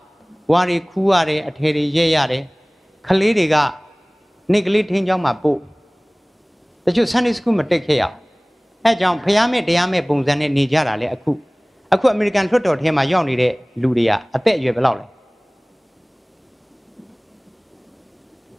ဝါတွေခူးရတယ်အထယ်တွေရဲရတယ်ခလေးတွေကနေ့ကလေးထင်းเจ้าမှာပို့တချို့ Sunday School မတက်ခဲ့ရအဲကြောင့်ဖျားမဲ့တရားမဲ့ပုံစံနဲ့နေကြတာလေအခုအခုအမေရိကန်လွှတ်တော်ထဲမှာရောက်နေတဲ့လူတွေကအသက်အရွယ်ဘယ်လောက်လဲ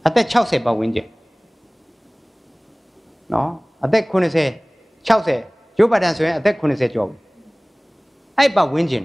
အသက်60ပတ်ဝန်းကျင်နော်အသက်80 60ရုပ်ပါဒံဆိုရင်အသက်80ကျော်ပြီအဲ့ပတ်ဝန်းကျင်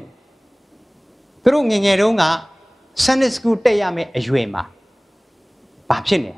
သူတို့ငငယ်တုန်းက Sunday School တက်ရမယ့်အရွယ်မှာဘာဖြစ်နေ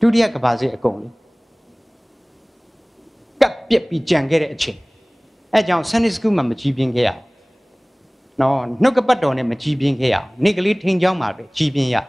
ဒုတိယကဘာစစ်အကုန်လေကပ်ပြက်ပြီးကြံခဲ့တဲ့အချိန်အဲကြောင့် Sunday School မှာမကြည်ပြင်းခဲ့ရအောင်နော်နှုတ်ကပတ်တော်နဲ့မကြည်ပြင်းခဲ့ရအောင်နေ့ကလေးထိန်ချောင်းမှာပဲကြည်ပြင်းရအောင်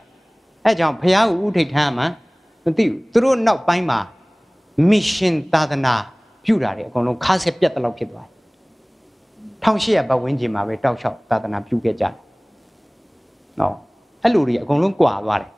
ကြောင့်ဖះကိုဥထိတ်ထမ်းမှာမသိဘူးသူတို့နောက်ပိုင်းမှာ mission သာသနာပြုတာတွေအကုန်လုံးခါဆက်ပြတ်တဲ့လောက်ဖြစ်သွားတယ်1800ပတ်ဝန်းကျင်မှာပဲတောက်လျှောက်သာသနာပြုခဲ့ကြတယ်နော်အဲ့လိုတွေအကုန်လုံးကွာသွားတယ်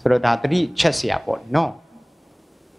ဆိုတော့ဒါတတိချက်เสียပေါ့လေနော်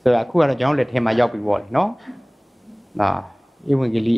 ဆိုတော့အခုကတော့ကျွန်တော်လက်ထဲမှာရောက်ပြီပေါ့လေနော်ဒါဧဝံဂေလိ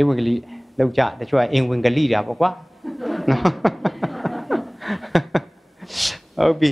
ဧဝံဂေလိလောက်ကြတချို့ကအင်ဝင်ဂလိတာပေါ့ကွာနော် ဟုတ်ပြီ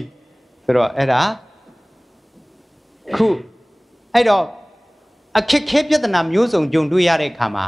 ဆိုတော့အဲ့ဒါခုအဲ့တော့အခက်ခဲပြဿနာမျိုးစုံကြုံတွေ့ရတဲ့အခါမှာ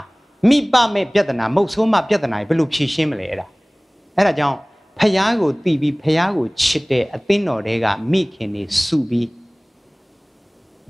မိပမဲ့ပြဿနာမုတ်ဆိုးမပြဿနာဘယ်လိုဖြေရှင်းမလဲအဲ့ဒါအဲ့ဒါကြောင့်ဖះကိုတီးပြီးဖះကိုချစ်တဲ့အသင်းတော်တွေကမိခင်တွေစုပြီး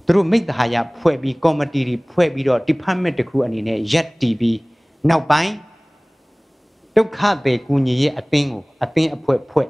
သူတို့မိတ္တဟာယဖွဲ့ပြီးကော်မတီတွေဖွဲ့ပြီးတော့ department တစ်ခုအနေနဲ့ရက်တီးပြီးနောက်ပိုင်းဒုက္ခတွေကူညီရဲ့အသင်းကိုအသင်းအဖွဲ့ဖွဲ့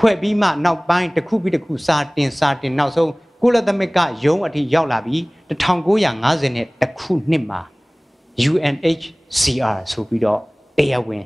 ဖွဲ့ပြီးမှနောက်ပိုင်းတစ်ခုပြီးတစ်ခုစာတင်စာတင်နောက်ဆုံးကုလသမဂ္ဂရုံးအထိရောက်လာပြီး1950နဲ့တခုနှစ်မှာ UNHCR ဆိုပြီးတော့တရားဝင်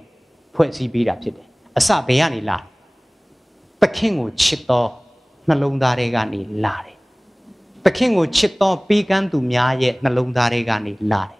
ဖွဲ့စည်းပေးတာဖြစ်တယ်အစဘယ်ကနေလာသခင်ကိုချစ်သောနှလုံးသားတွေကနေလာတယ်သခင်ကိုချစ်သောပေးကမ်းသူများရဲ့နှလုံးသားတွေကနေလာတယ်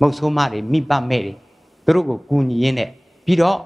မုတ်ဆိုးမတွေမိဘမဲ့တွေသူတို့ကိုကူညီရင်းနဲ့ပြီးတော့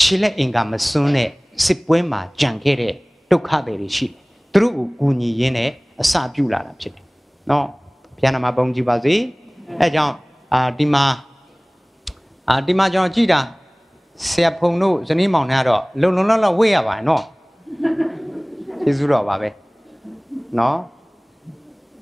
ခြေလက်အင်္ဂါမစွန်းတဲ့ စစ်ပွဲမှာကြံခဲ့တဲ့ဒုက္ခတွေရှိတယ်သူတို့ကိုကူညီရင်းနဲ့အစပြုလာတာဖြစ်တယ်နော်ဘုရားနာမပုံကြည့်ပါစေအဲကြောင့်အာဒီမှာအာဒီမှာကျွန်တော်ကြည့်တာဆရာဖုံတို့ဇနီးမောင်နဲ့ကတော့လုံလုံလောက်လောက်ဝေ့ရပါတယ်နော်ကျေးဇူးတော်ပါပဲနော်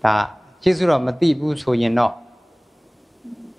ဒါကျေးဇူးတော်မသိဘူးဆိုရင်တော့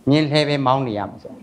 မြင်းလှဲပဲမောင်းနေရမှာဆို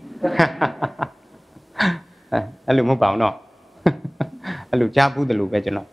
အဲ့လိုမဟုတ်ပါဘူးနော် အဲ့လိုကြားဘူးတယ်လို့ပဲကျွန်တော်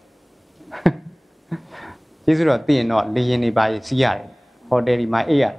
ကျေးဇူးတော်သိရင်တော့လေရင်နေပါစီးရတယ်ဟိုတယ်ဒီမှာအေးရတယ်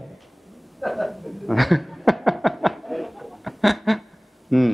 อืม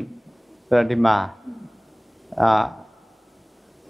ဆိုတော့ဒီမှာအာ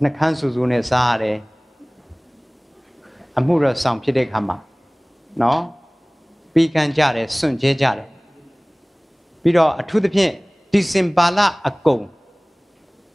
နှခမ်းဆူဆူနဲ့စားရတယ်အမှုရဆောင်ဖြစ်တဲ့ခါမှာနော်ပြီးကန်းကြတယ်စွန့်ကျဲကြတယ်ပြီးတော့အထူးသဖြင့်ဒီဇင်ဘာလအကုန်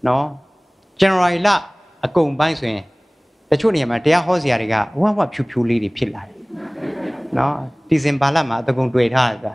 နော် ဇန်နဝါရီလအကုန်ပိုင်းဆိုရင်တချို့နေရာမှာတရားဟောစရာတွေကဝဝဖြူဖြူလေးတွေဖြစ်လာတယ်နော်ဒီဇင်ဘာလမှာအတကုံတွေ့ထားတာ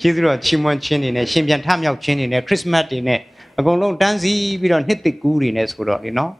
ကျေးဇူးတော်ချီးမွမ်းခြင်းတွေနဲ့ရှင်ပြန်ထမြောက်ခြင်းတွေနဲ့ခရစ်စမတ်တွေနဲ့အကုန်လုံးတန်းစီပြီးတော့နှစ်သိကူးတွေနဲ့ဆိုတော့လေနော်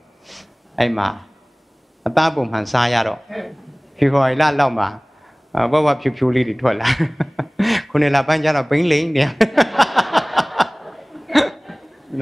အဲ့မှာအသားပုံမှန်စားရတော့ဖေဖော်ဝါရီလလောက်မှာဘဝဖြူဖြူလေးတွေထွက်လာခုနှစ်လပိုင်းကျတော့ဘိန်းလိန်နေ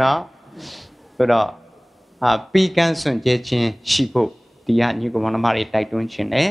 နော် ဆိုတော့အာပီကန်စွန့်ကြဲခြင်းရှိဖို့ဒီကညီကောင်မတွေတိုက်တွန်းခြင်းနဲ့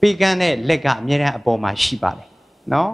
ပီကန်တဲ့လက်ကအမြဲတမ်းအပေါ်မှာရှိပါလေနော်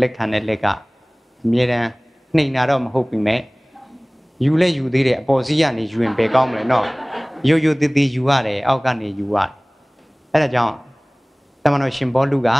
လက်ခံတဲ့လက်ကအမြဲတမ်းနှိမ်တာတော့မဟုတ်ပြီမဲ့ယူလဲယူသေးတယ်အပေါ်စီးကနေယူရင်ပဲကောင်းမလဲနော်ရိုးရိုးသေးသေးယူရတယ်အောက်ကနေယူရတယ်အဲ့ဒါကြောင့်တမန်တော်ရှင်ဘောလူက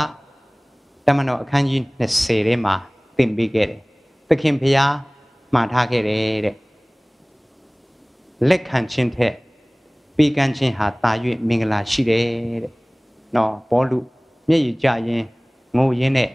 တမန်တော်အခန်းကြီး20ထဲမှာသင်ပေးခဲ့တယ်သခင်ဖျားမှားထားခဲ့တယ်တဲ့ လက်ခံခြင်းထက်ပေးကမ်းခြင်းဟာတာ၍မင်္ဂလာရှိတယ်တဲ့နော်ဘောလူမျက်ရည်ကြရင်ငိုရင်းနဲ့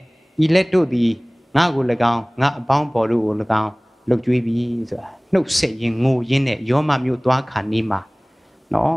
ဤလက်တို့သည်ငါကို၎င်းငါအပေါင်းဘော်တို့ကို၎င်းလှုပ်ကြွေးပြီဆိုတာနှုတ်ဆက်ရင်ငိုရင်းနဲ့ယောမမျိုးသွားခါနေမှာနော်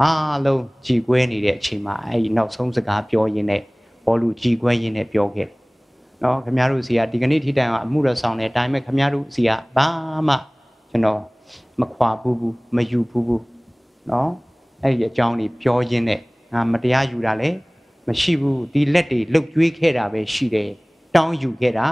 အားလုံးကြည်ကွဲနေတဲ့အချိန်မှာအဲ့ဒီနောက်ဆုံးစကားပြောရင်းနဲ့ဘောလူကြည်ကွဲရင်းနဲ့ပြောခဲ့တယ်နော်ခင်ဗျားတို့စီကဒီကနေ့ထိတိုင်ကအမှုရဆောင်တဲ့အတိုင်းပဲခင်ဗျားတို့စီကဘာမှကျွန်တော် မခွာဘူးဘူးမယူဘူးဘူးနော်အဲ့ဒီအကြောင်းတွေပြောရင်းနဲ့ငါမတရားယူတာလည်းမရှိဘူးဒီလက်တွေလှုပ်ကြွေးခဲ့တာပဲရှိတယ်တောင်းယူခဲ့တာ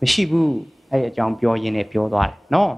မရှိဘူးအဲ့ဒီအကြောင်းပြောရင်းနဲ့ပြောသွားတယ်နော်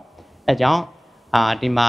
အဲ့ကြောင့်အာဒီမှာ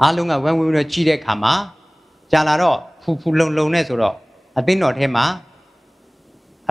အားလုံးကဝမ်းဝမ်းနဲ့ကြည့်တဲ့အခါမှာကြာလာတော့ဖူဖူလုံလုံနဲ့ဆိုတော့အသင်းတော်ထဲမှာ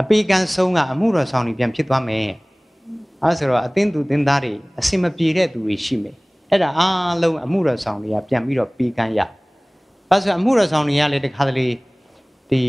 အပေကံဆုံးကအမှုတော်ဆောင်တွေပြန်ဖြစ်သွားမယ်အဲဆိုတော့အသင်းသူသင်းသားတွေအစင်မပြေတဲ့သူတွေရှိမယ် အဲ့ဒါအားလုံးအမှုတော်ဆောင်တွေကပြန်ပြီးတော့ပေးကမ်းရဘာဆိုအမှုတော်ဆောင်တွေကလည်းတခါတလေဒီ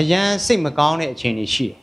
အရန်စိတ်မကောင်းတဲ့အခြေအနေရှိတယ်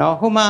နော်ဟိုမှာ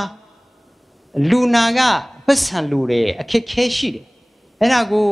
လူနာကပတ်စံလူတယ်အခက်ခဲရှိတယ်အဲ့ဒါကို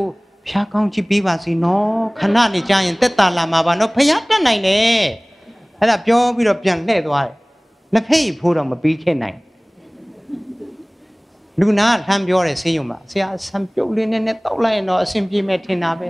ဖျားကောင်းကြည့်ပေးပါစီနော်ခဏနေကြရင်တက်တာလာမှာပါနော်ဖျားတက်နိုင်တယ်အဲ့ဒါပြောပြီးတော့ပြန်လှည့်သွားတယ်လက်ဖက်ရဖိုးတော့မပြီးခဲ့နိုင် လူနာထမ်းပြောတယ်ဆေးရုံမှာဆရာဆံပြုတ်လေးနဲ့နဲ့တောက်လိုက်ရင်တော့အဆင်ပြေမယ်ထင်တာပဲ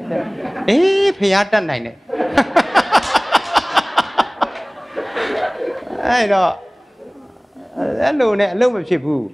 အေးဖျားတက်နိုင်တယ်အဲ့တော့အဲ့လိုနဲ့အလုံးမဖြစ်ဘူး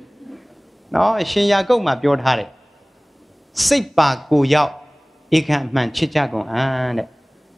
เนาะရှင်ယာကုတ်မှာပြောထားတယ်စိတ်ပါကိုရောက်ဧကန်အမှန်ချစ်ကြကုန်အန်းတဲ့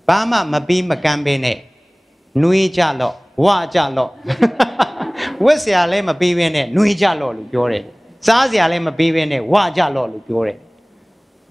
ဘာမှမပြီးမကမ်းပဲနဲ့နှွေးကြလော့ဝကြလော့ဝက်เสียလည်းမပြီးပဲနဲ့နှွေးကြလော့လို့ပြောတယ် စားစရာလည်းမပေးဘဲနဲ့ဝကြလော့လို့ပြောတယ်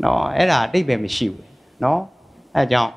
နော်အဲ့ဒါအတိတ်ပဲမရှိဘူးနော်အဲ့ကြောင့်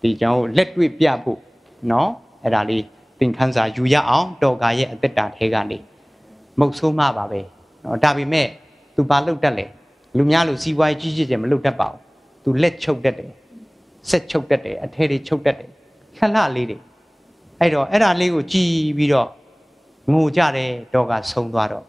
ဒီကျောင်းကိုလက်တွေ့ပြဖို့နော်အဲ့ဒါလေးသင်ခန်းစာယူရအောင်တော်ကာရဲ့အသက်တာထဲကနေမုတ်ဆိုးမှပါပဲနော်ဒါပေမဲ့သူဘာလုပ်တတ်လဲလူများလို့စီးပွားကြီးကြီးကျယ်မလုပ်တတ်ပါဘူးသူလက်ချုပ်တတ်တယ်ဆက်ချုပ်တတ်တယ်အထဲတွေချုပ်တတ်တယ်ခက်လှလေးတွေအဲ့တော့အဲ့ဒါလေးကိုကြည်ပြီးတော့ငိုကြတယ်တော့ကဆုံးသွားတော့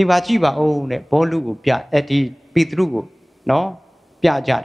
ဒီပါကြည့်ပါဦးတဲ့ဘောလူကိုပြအဲ့ဒီပေတရုကိုနော်ပြကြတယ်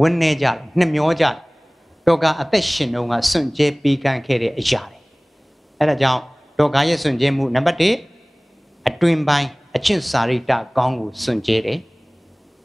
ဝန်းနေကြတယ်နှစ်မျောကြတယ်တော့ကအသက်ရှင်တုန်းကစွန့်ကြဲပေးကမ်းခဲ့တဲ့အရာတွေအဲ့ဒါကြောင့်တော့ကရဲ့စွန့်ကြဲမှုနံပါတ်1အတွင်ပိုင်းအချင်းစာရိတ္တကောင်းကိုစွန့်ကြဲတယ်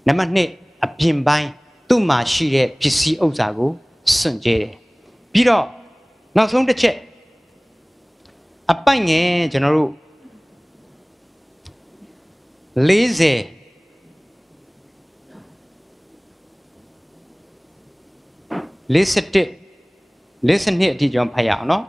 နံပါတ်2အပြင်ပိုင်းသူ့မှာရှိတဲ့ပစ္စည်းဥစ္စာကိုစွန့်ကြဲတယ်ပြီးတော့နောက်ဆုံးတစ်ချက်အပိုက်ငယ်ကျွန်တော်တို့ 40 51 52အထိကျွန်တော်ဖတ်ရအောင်နော်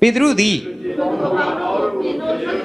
ပေတရုသည်ပေတရု၏ဒီနေ့တ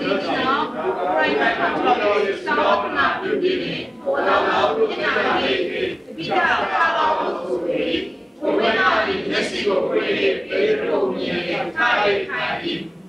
ော်ကိုပါ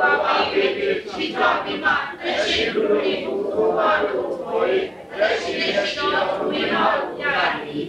ပါပေရှိတော်ပြီးမှလက်ရှိလူတွေကိုကိုပါလို့ဆိုရင်လက်ရှိရှိတော်ကိုဝိနာရသည်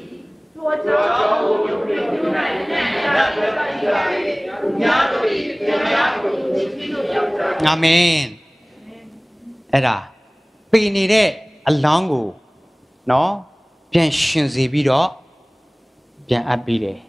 တို့ကြောင့်ဘုရားပြုနိုင်တဲ့ရတဲ့တရားတွေညာတို့၏တရားကိုသိလို့ရောက်တာအာမင်အဲ့ဒါပေနေတဲ့အလောင်းကိုနော်ပြန်ရှင်စီပြီးတော့ပြန်အပ်ပြီးတယ်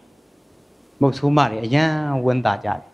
မုတ်ဆိုးမတွေအရန်ဝန်တာကြတယ်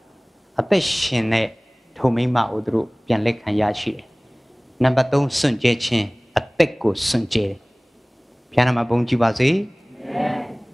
အသက်ရှင်တဲ့ထုံမိမ့်မကိုသူတို့ပြန်လက်ခံရရှိတယ်နံပါတ်3စွန့်ကြဲခြင်းအသက်ကိုစွန့်ကြဲတယ်ဘုရားနာမဘုန်းကြီးပါစေ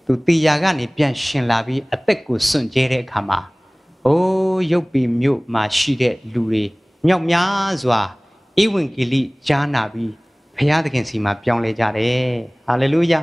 သူတေယာကနေပြန်ရှင်လာပြီးအသက်ကိုစွန့်ကြဲတဲ့အခါမှာအိုးရုပ်ပင်မြို့မှာရှိတဲ့လူတွေမြောက်များစွာဧဝံဂေလိကြားနာပြီးဘုရားသခင်စီမှာပြောင်းလဲကြတယ်ဟာလေလုယာ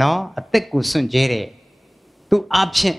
နော်အသက်ကိုစွန့်ကြဲတဲ့သူအဖြစ်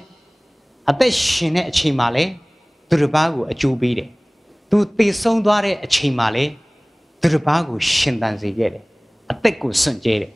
အသက်ရှင်တဲ့အချိန်မှာလေ သူတစ်ပါးကိုအကျိုးပေးတယ်သူတည်ဆုံးသွားတဲ့အချိန်မှာလေသူတစ်ပါးကိုရှင်သန်စေခဲ့တယ်အသက်ကိုစွန့်ကြဲတယ်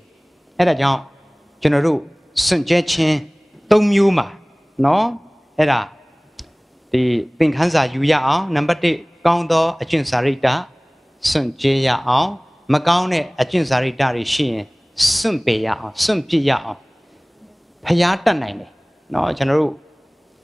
အဲ့ဒါကြောင့်ကျွန်တော်တို့စွန့်ကြဲခြင်း၃မျိုးမှာနော်အဲ့ဒါဒီသင်ခန်းစာယူရအောင်နံပါတ်1ကောင်းသောအကျင့်စာရိတ္တစွန့်ကြဲရအောင်မကောင်းတဲ့အကျင့်စာရိတ္တတွေရှိရင်စွန့်ပေရအောင်စွန့်ပစ်ရအောင်ဖျားတတ်နိုင်တယ်နော်ကျွန်တော်တို့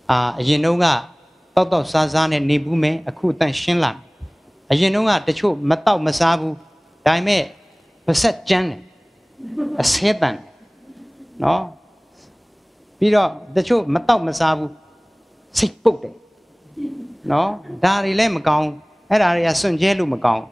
အာအရင်တုန်းက တောက်တောက်စားစားနဲ့နေဘူးမယ်အခုအတန့်ရှင်းလာအရင်တုန်းကတချို့မတောက်မစားဘူးဒါပေမဲ့ပါဆက်ကျန်းတယ်အဆဲတန်တယ်နော်ပြီးတော့တချို့မတောက်မစားဘူးစိတ်ပုတ်တယ်နော်ဒါတွေလည်းမကောင်းအဲ့ဒါတွေကစွန့်ကြဲလို့မကောင်း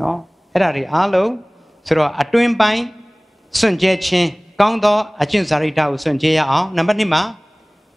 နော်အဲ့ဒါတွေအားလုံးဆိုတော့အတွင်းပိုင်းစွန့်ကြဲခြင်းကောင်းသောအကျင့်စာရိတ္တကိုစွန့်ကြဲရအောင်နံပါတ်1မှာ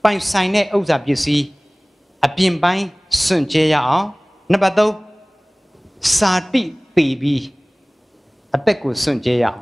ပိုင်ဆိုင်တဲ့ဥစ္စာပစ္စည်း အပြင်ပိုင်းစွန့်ကြဲရအောင်နံပါတ်3စာတိပေပြီးအသက်ကိုစွန့်ကြဲရအောင်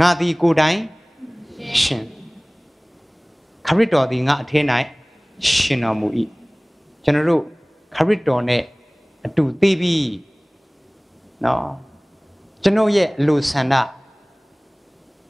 ငါသည်ကိုယ်တိုင်ရှင်ခရစ်တော်သည်ငါအထဲ၌ရှင်တော်မူ၏ကျွန်တော်တို့ခရစ်တော်နဲ့အတူသိပြီးနော်ကျွန်တော်ရဲ့အလိုဆန္ဒ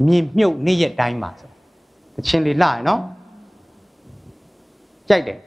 မြင်မြုပ်နေ့ရက်တိုင်းပါဆိုတချင်းလေးလာရနော်ကြိုက်တယ်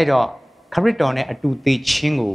အဲ့တော့ခရစ်တော်နဲ့အတူသိချင်းကို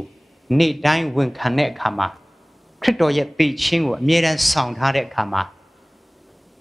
နေ့တိုင်းဝန်ခံတဲ့အခါမှာခရစ်တော်ရဲ့သိချင်းကိုအမြဲတမ်းဆောင်ထားတဲ့အခါမှာ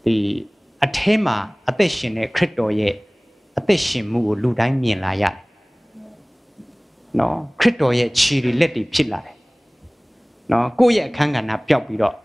ဒီအထဲမှာအသက်ရှင်တဲ့ခရစ်တော်ရဲ့အသက်ရှင်မှုကိုလူတိုင်းမြင်လာရတယ်နော်ခရစ်တော်ရဲ့ခြေတွေလက်တွေဖြစ်လာတယ်နော်ကိုယ့်ရဲ့အခန်းကဏ္ဍပျောက်ပြီးတော့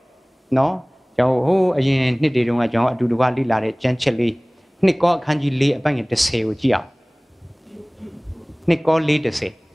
နော်ကျွန်တော်ဟိုးအရင်နှစ်တွေတုန်းကကျွန်တော်အတူတကွလိလာတဲ့ကျမ်းချက်လေးနှစ်ကောအခန်းကြီး၄အပိုင်ငယ်30ကိုကြည့်အောင် နှစ်ကော၄30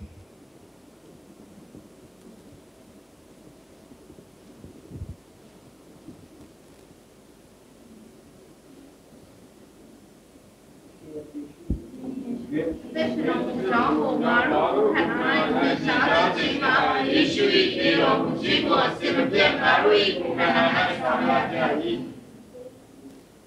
သက်ရှင်တော်မူကြောင်းကိုငါတို့ခံနိုင်ပြီးရှားတဲ့ချိန်မှာယေရှု၏တေတော်မူခြင်းကိုအစဉ်မပြတ်ငါတို့၏ကိုယ်ခံနိုင်ဆောင်ရကြ၏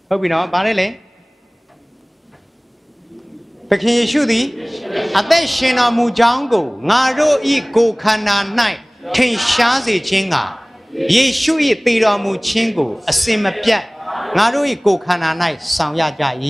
ဟုတ်ပြီနော်ဗါလဲလေသခင်ယေရှုသည် အသက်ရှင်တော်မူကြောင်းကိုငါတို့ဤကိုယ်ခန္ဓာ၌ထင်ရှားစေခြင်းကယေရှု၏တည်တော်မူခြင်းကို အစင်မပြတ်ငါတို့၏ကိုယ်ခန္ဓာ၌ဆောင်ရကြ၏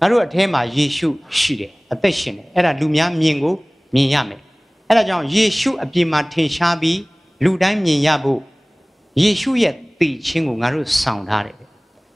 ငါတို့အထဲမှာယေရှုရှိတယ်အသက်ရှင်တယ်အဲ့ဒါလူများမြင်ကိုမြင်ရမယ်အဲ့ဒါကြောင့်ယေရှုအပြင်မှာထင်ရှားပြီးလူတိုင်းမြင်ရဖို့ယေရှုရဲ့တည်ခြင်းကိုငါတို့ဆောင်ထားတယ်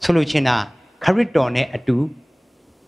ဆိုလိုချင်တာခရစ်တော်နဲ့အတူ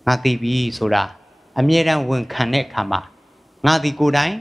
ငါသိပြီဆိုတာ အမြဲတမ်းဝန်ခံတဲ့အခါမှာငါဒီကိုယ်တိုင်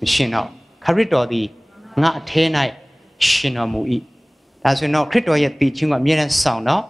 မရှင်တော့ခရစ်တော်သည်ငါအထဲ၌ရှင်တော်မူ၏ဒါဆိုရင်တော့ခရစ်တော်ရဲ့တည်ခြင်းကိုအမြဲတမ်းဆောင်တော့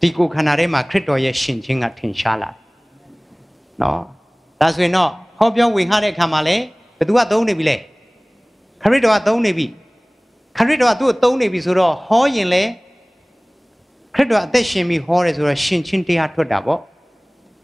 ဒီကိုယ်ခန္ဓာထဲမှာခရစ်တော်ရဲ့ရှင်ခြင်းကထင်ရှားလာနော်ဒါဆိုရင်တော့ဟောပြောဝင်ခတဲ့အခါမှာလေဘသူကသုံးနေပြီလေခရစ်တော်ကသုံးနေပြီခရစ်တော်ကသူ့ကိုသုံးနေပြီဆိုတော့ဟောရင်လေခရစ်တော်အသက်ရှင်ပြီးဟောတယ်ဆိုတော့ရှင်ချင်းတရားထွက်တာပေါ့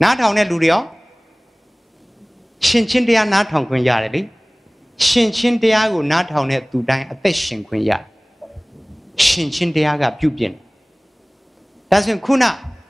နားထောင်တဲ့လူတွေရော ရှင်ချင်းတရားနားထောင်ခွင့်ရတယ်လေရှင်ချင်းတရားကိုနားထောင်တဲ့သူတိုင်းအသက်ရှင်ခွင့်ရရှင်ချင်းတရားကပြုပြင်ဒါဆိုရင်ခုန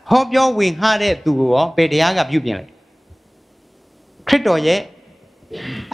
ဟောပြောဝင်ခတဲ့သူကိုရောဘယ်တရားကပြုပြင်လဲခရစ်တော်ရဲ့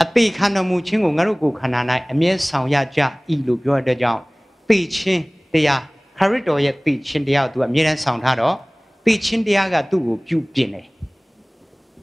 အသေးခံတော်မူခြင်းကိုငါတို့ကိုခန္ဓာ၌အမြဲဆောင်ရကြဤလို့ပြောတဲ့အတွက်ကြောင့်သိချင်းတရားခရစ်တော်ရဲ့သိချင်းတရားကိုသူကအမြဲတမ်းဆောင်ထားတော့သိချင်းတရားကသူ့ကိုပြုပြင်တယ်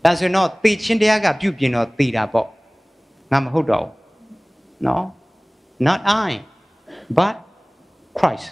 ဒါဆိုရင်တော့သိချင်းတရားကပြုပြင်တော့သိတာပေါ့ငါမဟုတ်တော့ဘူးနော် not i but christ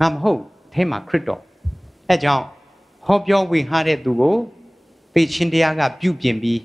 ငါမဟုတ်အဲမှာခရစ်တော်အဲကြောင့်ဟောပြောဝေငှတဲ့သူကိုသိချင်းတရားကပြုပြင်ပြီး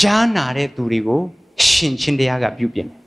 ကြားနာတဲ့သူတွေကိုရှင်ချင်းတရားကပြုပြင်တယ်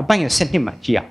အပိုင်ရ7နှစ်မှာကြည့်အောင်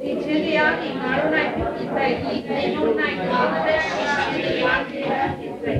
ဒီချင်းတရားဒီငါတို့၌ပြုပြင်တဲ့ဤဒီတို့၌ကောင်းတဲ့တရားတရားဖြစ်စေ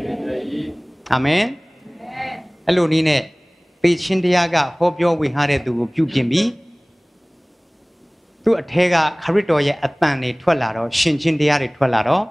အာမင်အဲ့လိုနည်းနဲ့ပသေခြင်းတရားကဟောပြောဝေဟာတဲ့သူကိုပြုပြင်ပြီးသူ့အထဲကခရစ်တော်ရဲ့အတန်တွေထွက်လာတော့ရှင်ချင်းတရားတွေထွက်လာတော့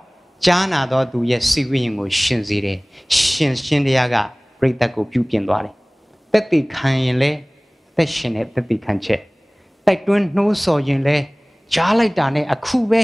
ကြားနာတော့သူရဲ့စိတ်ဝိညာဉ်ကိုရှင်စေတယ်ရှင်ရှင်တရားကပြိတ္တကိုပြုပြင်သွားတယ်တက်တိခံရင်လဲသက်ရှင်တဲ့တက်တိခံချက်တိုက်တွန်းနှိုးဆော်ရင်လဲကြားလိုက်တာနဲ့အခုပဲ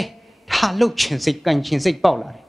ထားလုတ်ချင်စိတ်ကန်ချင်စိတ်ပေါက်လာတယ်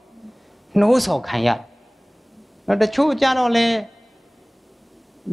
နှိုးဆော်ခံရတယ် တော့တချို့ကြတော့လဲ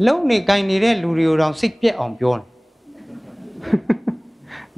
လုံနေကင်နေတဲ့လူတွေကိုတော့စိတ်ပြက်အောင်ပြောတယ်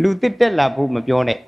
လူတစ်တက်လာဖို့မပြောနဲ့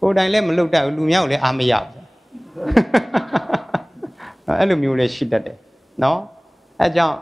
ကိုယ်တိုင်လည်းမလုပ်တတ်ဘူးလူများကိုလည်းအားမရဘူးအဲ့လိုမျိုးလည်းရှိတတ်တယ်နော်အဲကြောင့်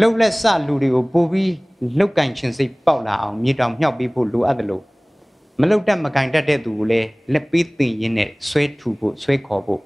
လှုပ်လက်စလူတွေကိုပို့ပြီးလှုပ်ကင်ခြင်းစိတ်ပေါက်လာအောင်မြေတောင်မြောက်ပြီးဖို့လိုအပ်တယ်လို့မလှုပ်တတ်မကင်တတ်တဲ့သူကိုလည်းလက်ပေးသိရင်နဲ့ဆွဲထူဖို့ဆွဲခေါ်ဖို့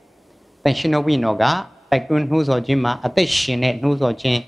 တန်ရှင်တော်ဝိနောက တိုက်တွန်းနှိုးဆော်ခြင်းမှာအသက်ရှင်တဲ့နှိုးဆော်ခြင်း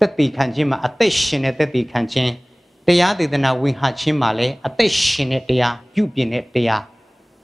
တက်တည်ခံခြင်းမှာအသက်ရှင်တဲ့တက်တည်ခံခြင်းတရားဒေသနာဝင်ဟာခြင်းမှာလည်းအသက်ရှင်တဲ့တရားပြုပြင်တဲ့တရား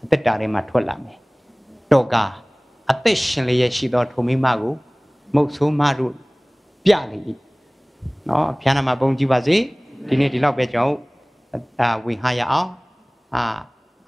အသက်တာထဲမှာထွက်လာမယ်။တော့ကအသက်ရှင်လျက်ရှိသောထုံမိမကိုမုတ်ဆိုးမတို့ပြလေ၏။နော်အဖျားနာမှာပုံကြည့်ပါစေ။ဒီနေ့ဒီလောက်ပဲကျွန်တော်အာဝင်ဟာရအောင်။အာ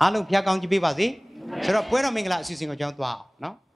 အားလုံးဖျားကောင်းကြည့်ပေးပါစေ။ဆိုတော့ပွဲတော်မင်္ဂလာအစီအစဉ်ကိုကျွန်တော်သွားအောင်နော်။